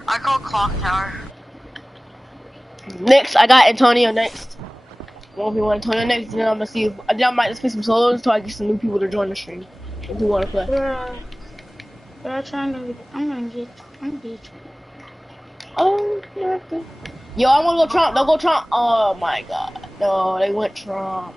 I call clock tower. Next, I got Antonio next. One v one Antonio next, and then I'm gonna see. If, then I might just play some solos until I get some new people to join the stream if we want to play. Bruh. Bruh, trying to. I'm gonna get. I'm gonna. Oh, you're. Yo, I wanna go Trump. Don't go Trump. Oh my god. No, they went Trump.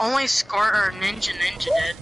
Only Scar or Ninja Ninja did.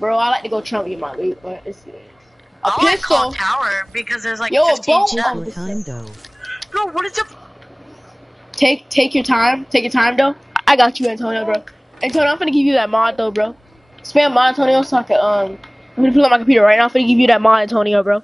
Bro, I like to go Trump get my loot, but it's a I like pistol. Tower because there's like Yo, a 15 bolt chests. on Your time though. Bro, what is it? Take take your time. Take your time though. I got you, Antonio, bro. Antonio, I'm gonna give you that mod though, bro. Spam mod, Antonio, so I can um. I'm gonna pull up my computer right now. I'm gonna give you that mod, Antonio, bro.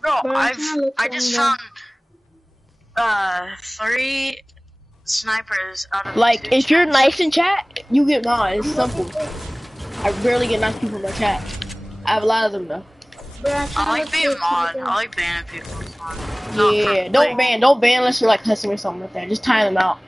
Bro, Bro, I've I just found uh three snipers out of Like, if you're nice in chat, you get mod. It's simple. I rarely get nice people in my chat. I have a lot of them though. I, I like being mod. I like banning people. with mod. Yeah, don't like, ban, don't ban unless you're like cussing or something like that. Just tie them out.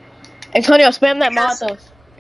Antonio, spam that mod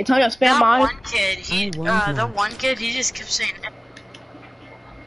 Because- though. Antonio, spam That mod. one kid, he uh, the one kid, he just kept saying,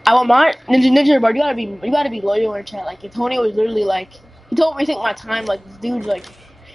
I want mine. Ninja Ninja, bro. You gotta be, you gotta be loyal in chat. Like Antonio was literally like, he told me to take my time. Like this dude, like,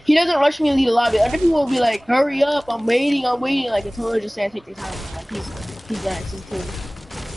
he doesn't rush me to lead a lobby. Other people will be like, hurry up, I'm waiting, I'm waiting. Like Antonio just saying, take your time. Like he's, he's nice, he's cool.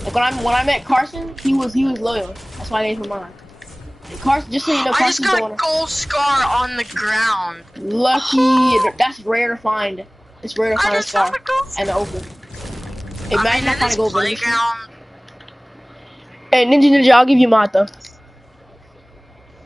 Like when I when I met Carson, he was he was loyal. That's why I gave him mine. And Carson, just so you know, I just got a gold scar on the ground. lucky. That's rare to find. It's rare to find a just star found a gold and open. Hey, I Imagine mean, I in find this a gold one. playground, Hey, Ninja Ninja, I'll give you mod though.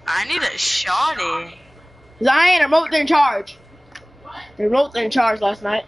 I need a shotty. Cause I ain't remote in charge. The remote in charge last night.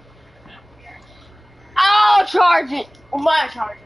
I'll charge it. Well, my charge.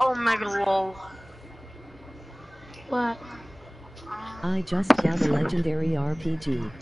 Oh, mega lol. What? I just got a legendary RPG.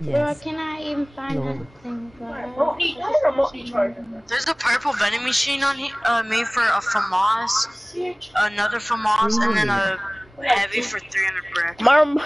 Bro, Yes. can I even find Lol. that thing? Bro? Remote need, I need remote need charge. There's a purple vending machine on here, uh, made for a FAMAS, another FAMAS, and then a heavy for 300 brick. My rem-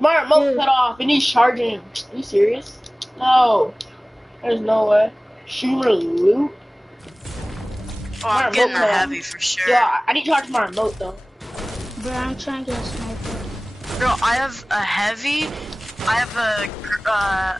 my remote cut off. It needs charging. Are you serious? No. There's no way. Streamer loot. Oh, I'm My getting a heavy for sure. Yeah, I- I need to charge my remote though. Bro, I'm trying to get a sniper. Bro, I have a heavy, I have a, uh,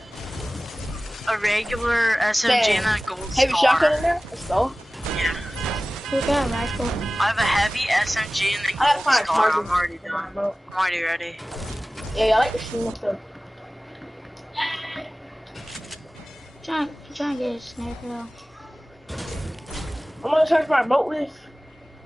a regular SMG Damn. and a gold Heavy star. shotgun in there. Let's go. Yeah. Who got a rifle? I have a heavy SMG and a I gotta gold find star. charger. I'm already done. I'm already ready. Yeah, I like the streamer stuff. Trying, trying to get a sniper though. I'm gonna charge my remote with.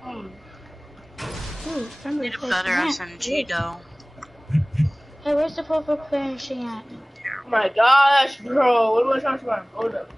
Hmm. Ooh, remember Need a better. SMG though. Hey, where's the purple player machine at? Oh my gosh, bro. What am I charging my remote up?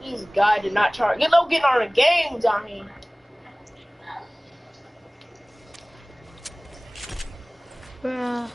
This guy did not charge. You know, getting on the games game, Johnny. Bruh.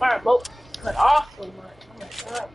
My remote cut off so much. Oh my god.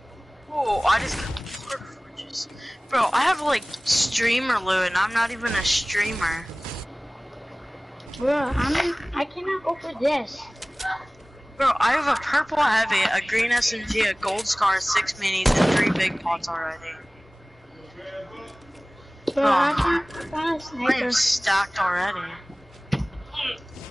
Oh, I just got four forges. Bro, I have like streamer loot and I'm not even a streamer. Bruh, I'm, I cannot go for this. Bro, I have a purple heavy, a green SMG, a gold scar, six minis, and three big pots already. Bruh, I can't find a I am stacked already.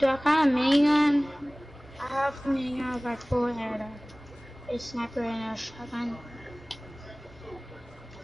Do I find a minigun? I have a minigun, a rifle, and a, a sniper and a shotgun.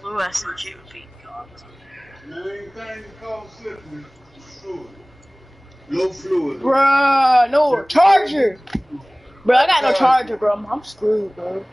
Blue SMG would be god. Anything called slippery, fluid. Low fluid. Bruh, no charger. Bro, I got no charger, bro. I'm, screwed, bro.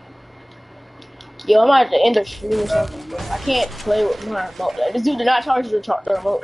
Yo, I'm have to end the stream or something, bro. I can't play with my remote. This dude did not charge the, char- the remote.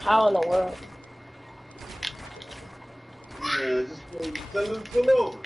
How in the world? Yeah, just pull, tell her to pull over.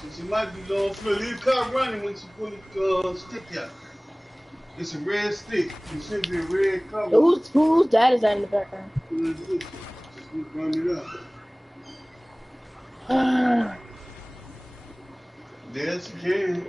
She, she might be low fluid. Leave the car running when she pull the uh, stick out. It's a red stick. It should be a red cover. Who's whose dad is that in the background? Pull it in. Just run it up. Bruh, There she can.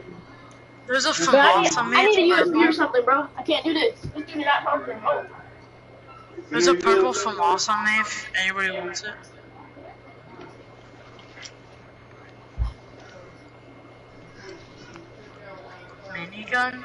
There's a I FAMAS need, on I need to me. USB or something, bro. I can't do this. This dude did not charge the remote. There's a purple FAMAS on me if anybody wants it. Minigun?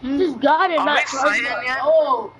This god is it, not yet? Oh.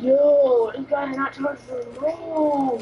Yo, this guy is not charged for no.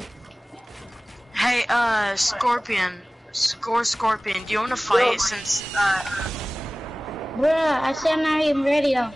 Hey, uh, Scorpion. Score Scorpion, do you want to fight Yo. since, uh... Bruh, I said I'm not even ready though.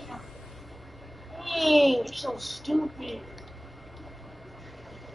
Dang, you're so stupid.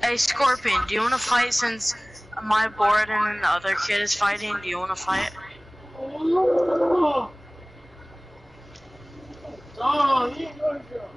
hey, Scorpion, do you want to fight since my board and then the other kid is fighting? Do you want to fight? Oh, oh you ain't charged for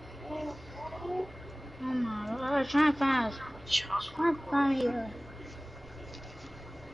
Oh my lord, trying to find us. Trying to find you.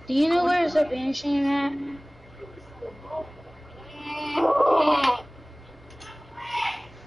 Do you know where's the banishing at?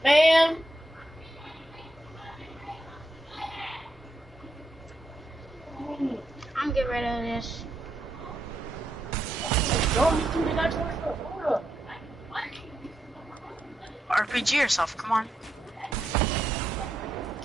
Man. I'm get rid of this. Don't you do that charged for Hold up. RPG yourself, come on.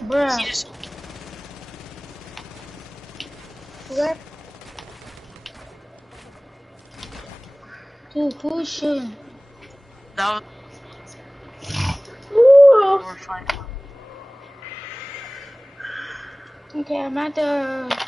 Bruh, just, what? Dude, who's shooting? that Ooh. was fun. Okay, I'm at the.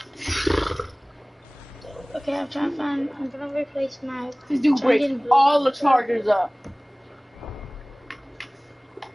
Okay, I'm trying to find. I'm gonna replace my. This dude breaks all the chargers up.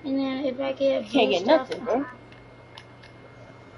And then if I get. Can't get stuff- nothing, bro.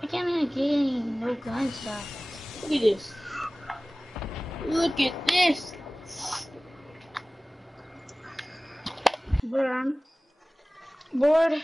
I can't even get any no gun stuff. Look at this. Look at this. But I'm bored.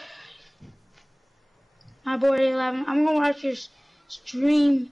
My board 11. I'm gonna watch your stream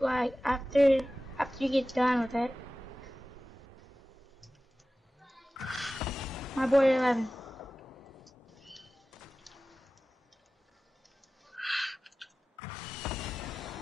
like after after you get done with it. My boy 11.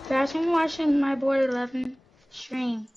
Guys, I'm watching my board 11 stream.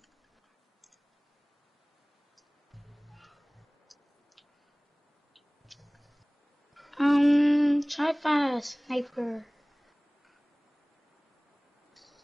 Um, try find a sniper.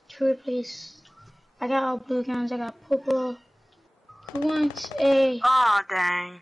To replace. I got all blue guns, I got purple. Who wants a. Oh, dang.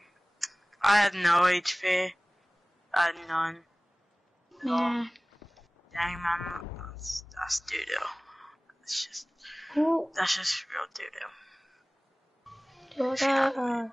I have no HP. I had none. Yeah. Dang, man. That's, that's doo-doo. That's just, Who. that's just real doo-doo. Do I got, uh.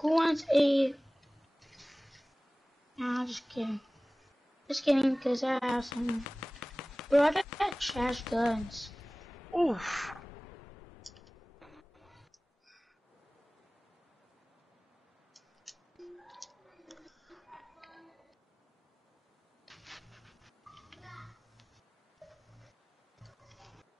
Who wants a. Nah, I'm just kidding. Just kidding, because I have some. Bro, I got trash guns. Oof.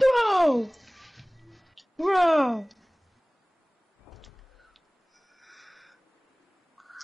Bro! Bro!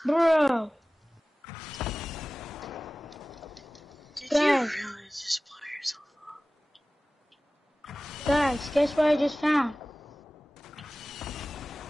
Bro! Guys. you really just blow yourself up? Guys, guess what I just found?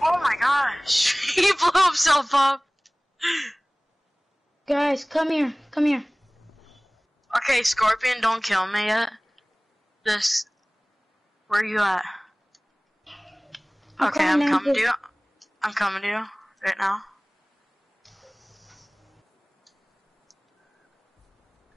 Oh my gosh. he blew himself up. Guys, come here, come here. Okay, Scorpion, don't kill me yet. This. where you at? I'm Okay, I'm coming coming to you. I'm coming to you right now.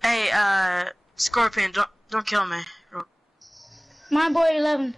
Hey, uh, Scorpion, don't don't kill me. My boy 11.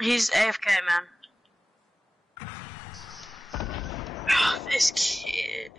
He's AFK, man. this kid.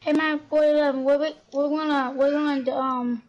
Hey, my boy 11, we're, we- we're gonna, we're gonna, um,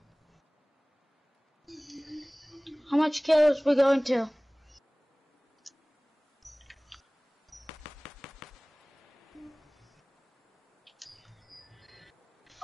how much kills we going to?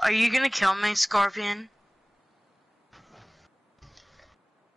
Are you gonna kill me, Scorpion?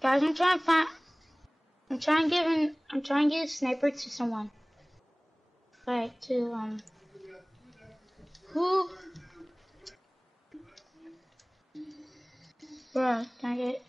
Guys, I'm trying to find, I'm trying to give I'm trying to get a sniper to someone. Like, to, um, who? Bruh, can I get,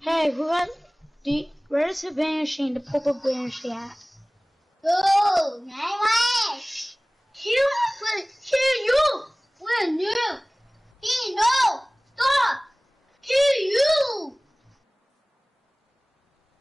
hey, who got, do you, where's the vending machine, the purple vending machine at? Oh, nice. Here, here, you. Where you? He no. Stop. Here you.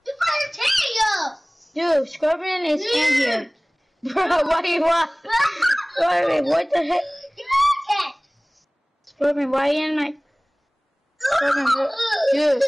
You gotta tell you. Dude, Scorpion is in here. Bro, what do you want? Scorpion, what the heck? Scorpion, why are you in my... Scorpion, what- dude.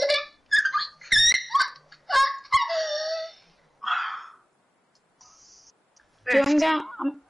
Dude, I'm down. I'm...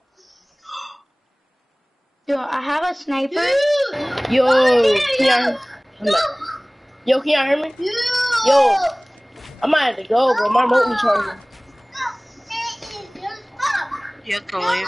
Dude, I have a sniper. Yo, oh, can y'all, yo, can y'all hear me? Yo, I might have to go, bro. My remote be charging. You have to leave.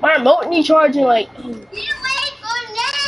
My remote be charging like. You're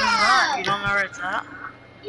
not. You don't know where it's at.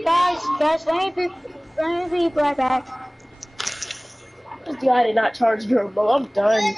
Guys, guys, let me be, let me be right back. This guy did not charge the remote. I'm done.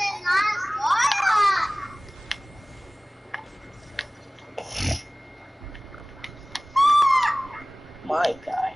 My guy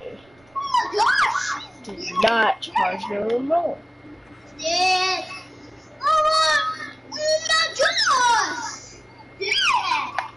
did not charge the remote. Yes. Oh, oh my gosh. Yeah.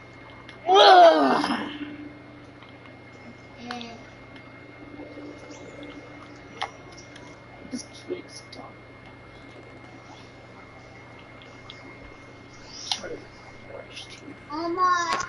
Ugh. This kid's dumb. Oh my.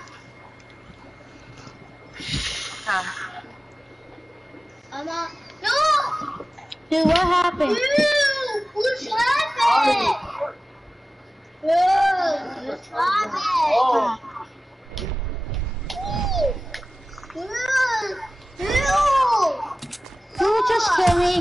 Uh, Mama. No. Dude, what happened? Ew, what's happened? Ew, what's happened? Oh, Ew. Ew. Who just killed me?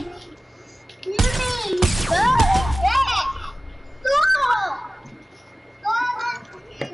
Yumi, stop it. Stop. Stop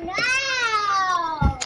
now.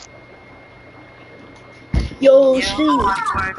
yo, yeah,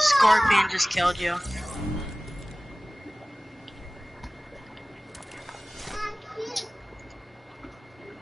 Scorpion just killed you. No.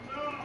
No.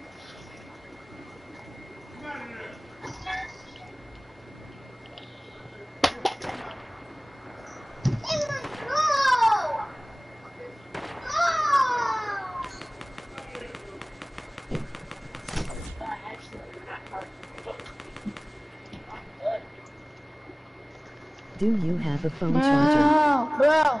Do you have a phone charger? Bro,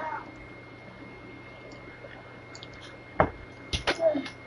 bro.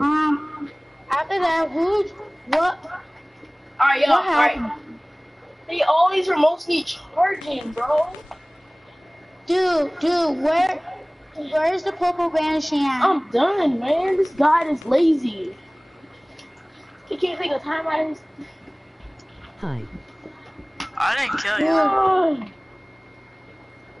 Um, after that, who, what, Alright, yo, what alright. They all these remotes need charging, bro. Dude, dude, where, where's the purple vanishing at? I'm done, man. This guy is lazy. He can't take a time out of his. Hi. I didn't kill you.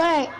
Ugh. Wait,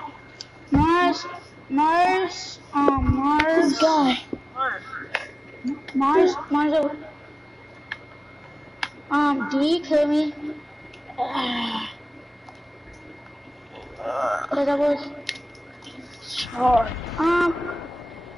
Mars, Mars, um, Mars, This guy. What? Mars, Mars, over- um, did he kill me? Cause I was, Charge. um,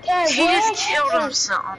yeah, He just is- killed himself.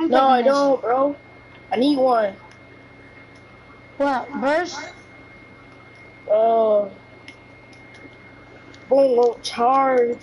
I'm No, I this. don't, bro. I need one. What, burst? Oh. Boom won't charge.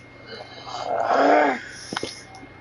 Ugh.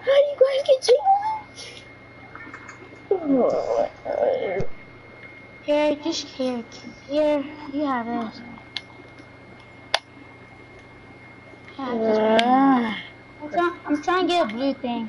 How do you guys get Oh, Here, just here, here, you have. You have this. uh, I'm, trying, I'm trying to get a blue thing.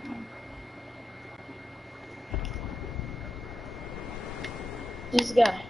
this guy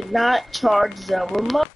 did not charge the remote.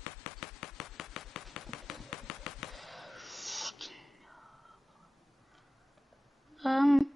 Um,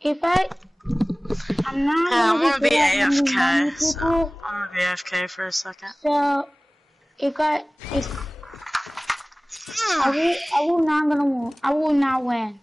if I, I'm not Yeah, I'm gonna be AFK, so I'm gonna be AFK for a second. so if I, if I will, I will not gonna win. I will not win.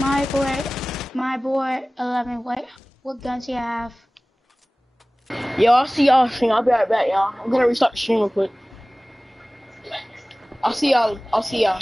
My boy, my boy, 11, what, what guns do you have? Yo, I'll see y'all stream. I'll be right back, y'all. I'm gonna restart the stream real quick. I'll see y'all. I'll see y'all.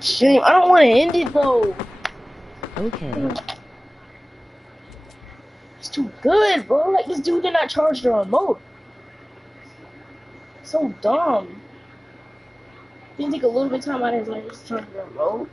Stream. I don't want to end it though. Okay. It's too good, bro. Like this dude did not charge the remote. So dumb. Didn't take a little bit of time out of his life just to charge the remote.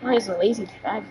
Why is a lazy fag?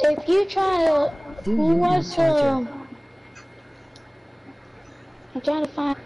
If you try to, Do who wants to? I'm trying to find.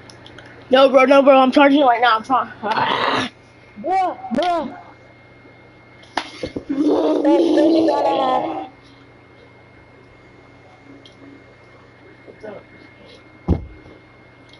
No, bro, no, bro. I'm charging it right now. I'm trying. bro, bro. First, first you gotta have.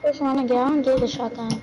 First, wanna get on, get the shotgun.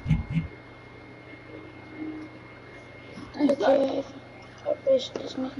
Okay, fish this man.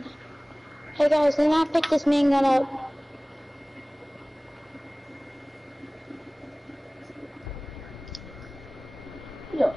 Hey guys, do not pick this main gun up. Yo.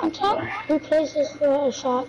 I'm trying to replace this for a shot.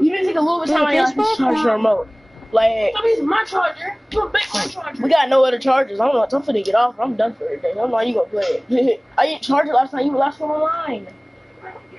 You didn't take a little bit of time your to charge the remote. Like, I'm using my charger. You a big my charger. we got no other chargers. I'm, I'm finna get off. I'm done for the day. I'm not you gonna play it. I didn't charge it last time. You were last one online.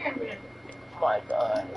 Oh my god.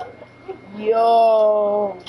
Yo.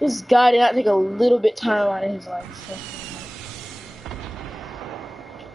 This guy did not take a little bit time out of his life.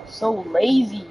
So, so lazy.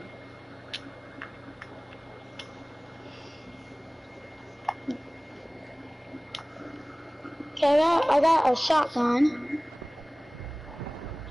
Okay, I got, I got a shotgun.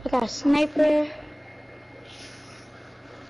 I got a sniper.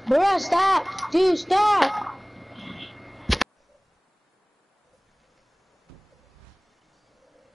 Bruh, stop! Dude, stop!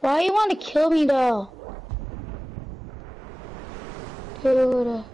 Why you want to kill me though? Dude.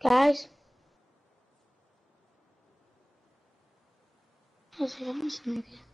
Guys? I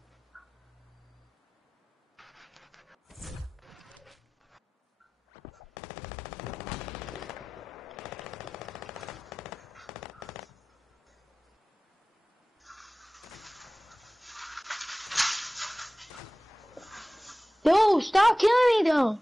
Yo, stop killing me though.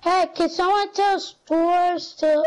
Hey, can someone tell Spores to...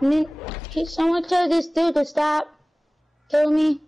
Can someone tell this dude to stop killing me?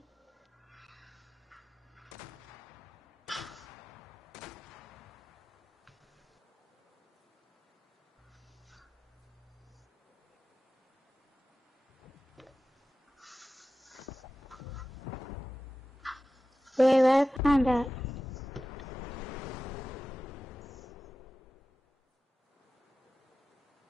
Wait, where I found that?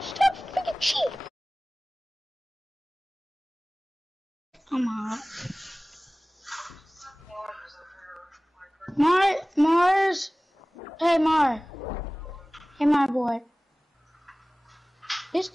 Stop freaking cheat! Come on. Mar Mars. Hey Mar. Hey my boy. This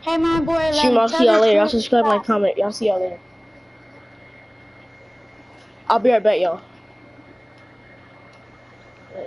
Hey my boy. Shoot, I'll see y'all later. Y'all subscribe, like, comment. Y'all see y'all later. I'll be right back, y'all.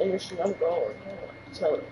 In the shit, I'm going. Tell it,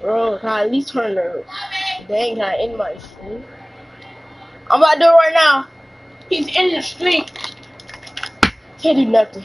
bro. Can I at least turn the dang? Can I end my stream? I'm about to do it right now. He's in the street. Can't do nothing.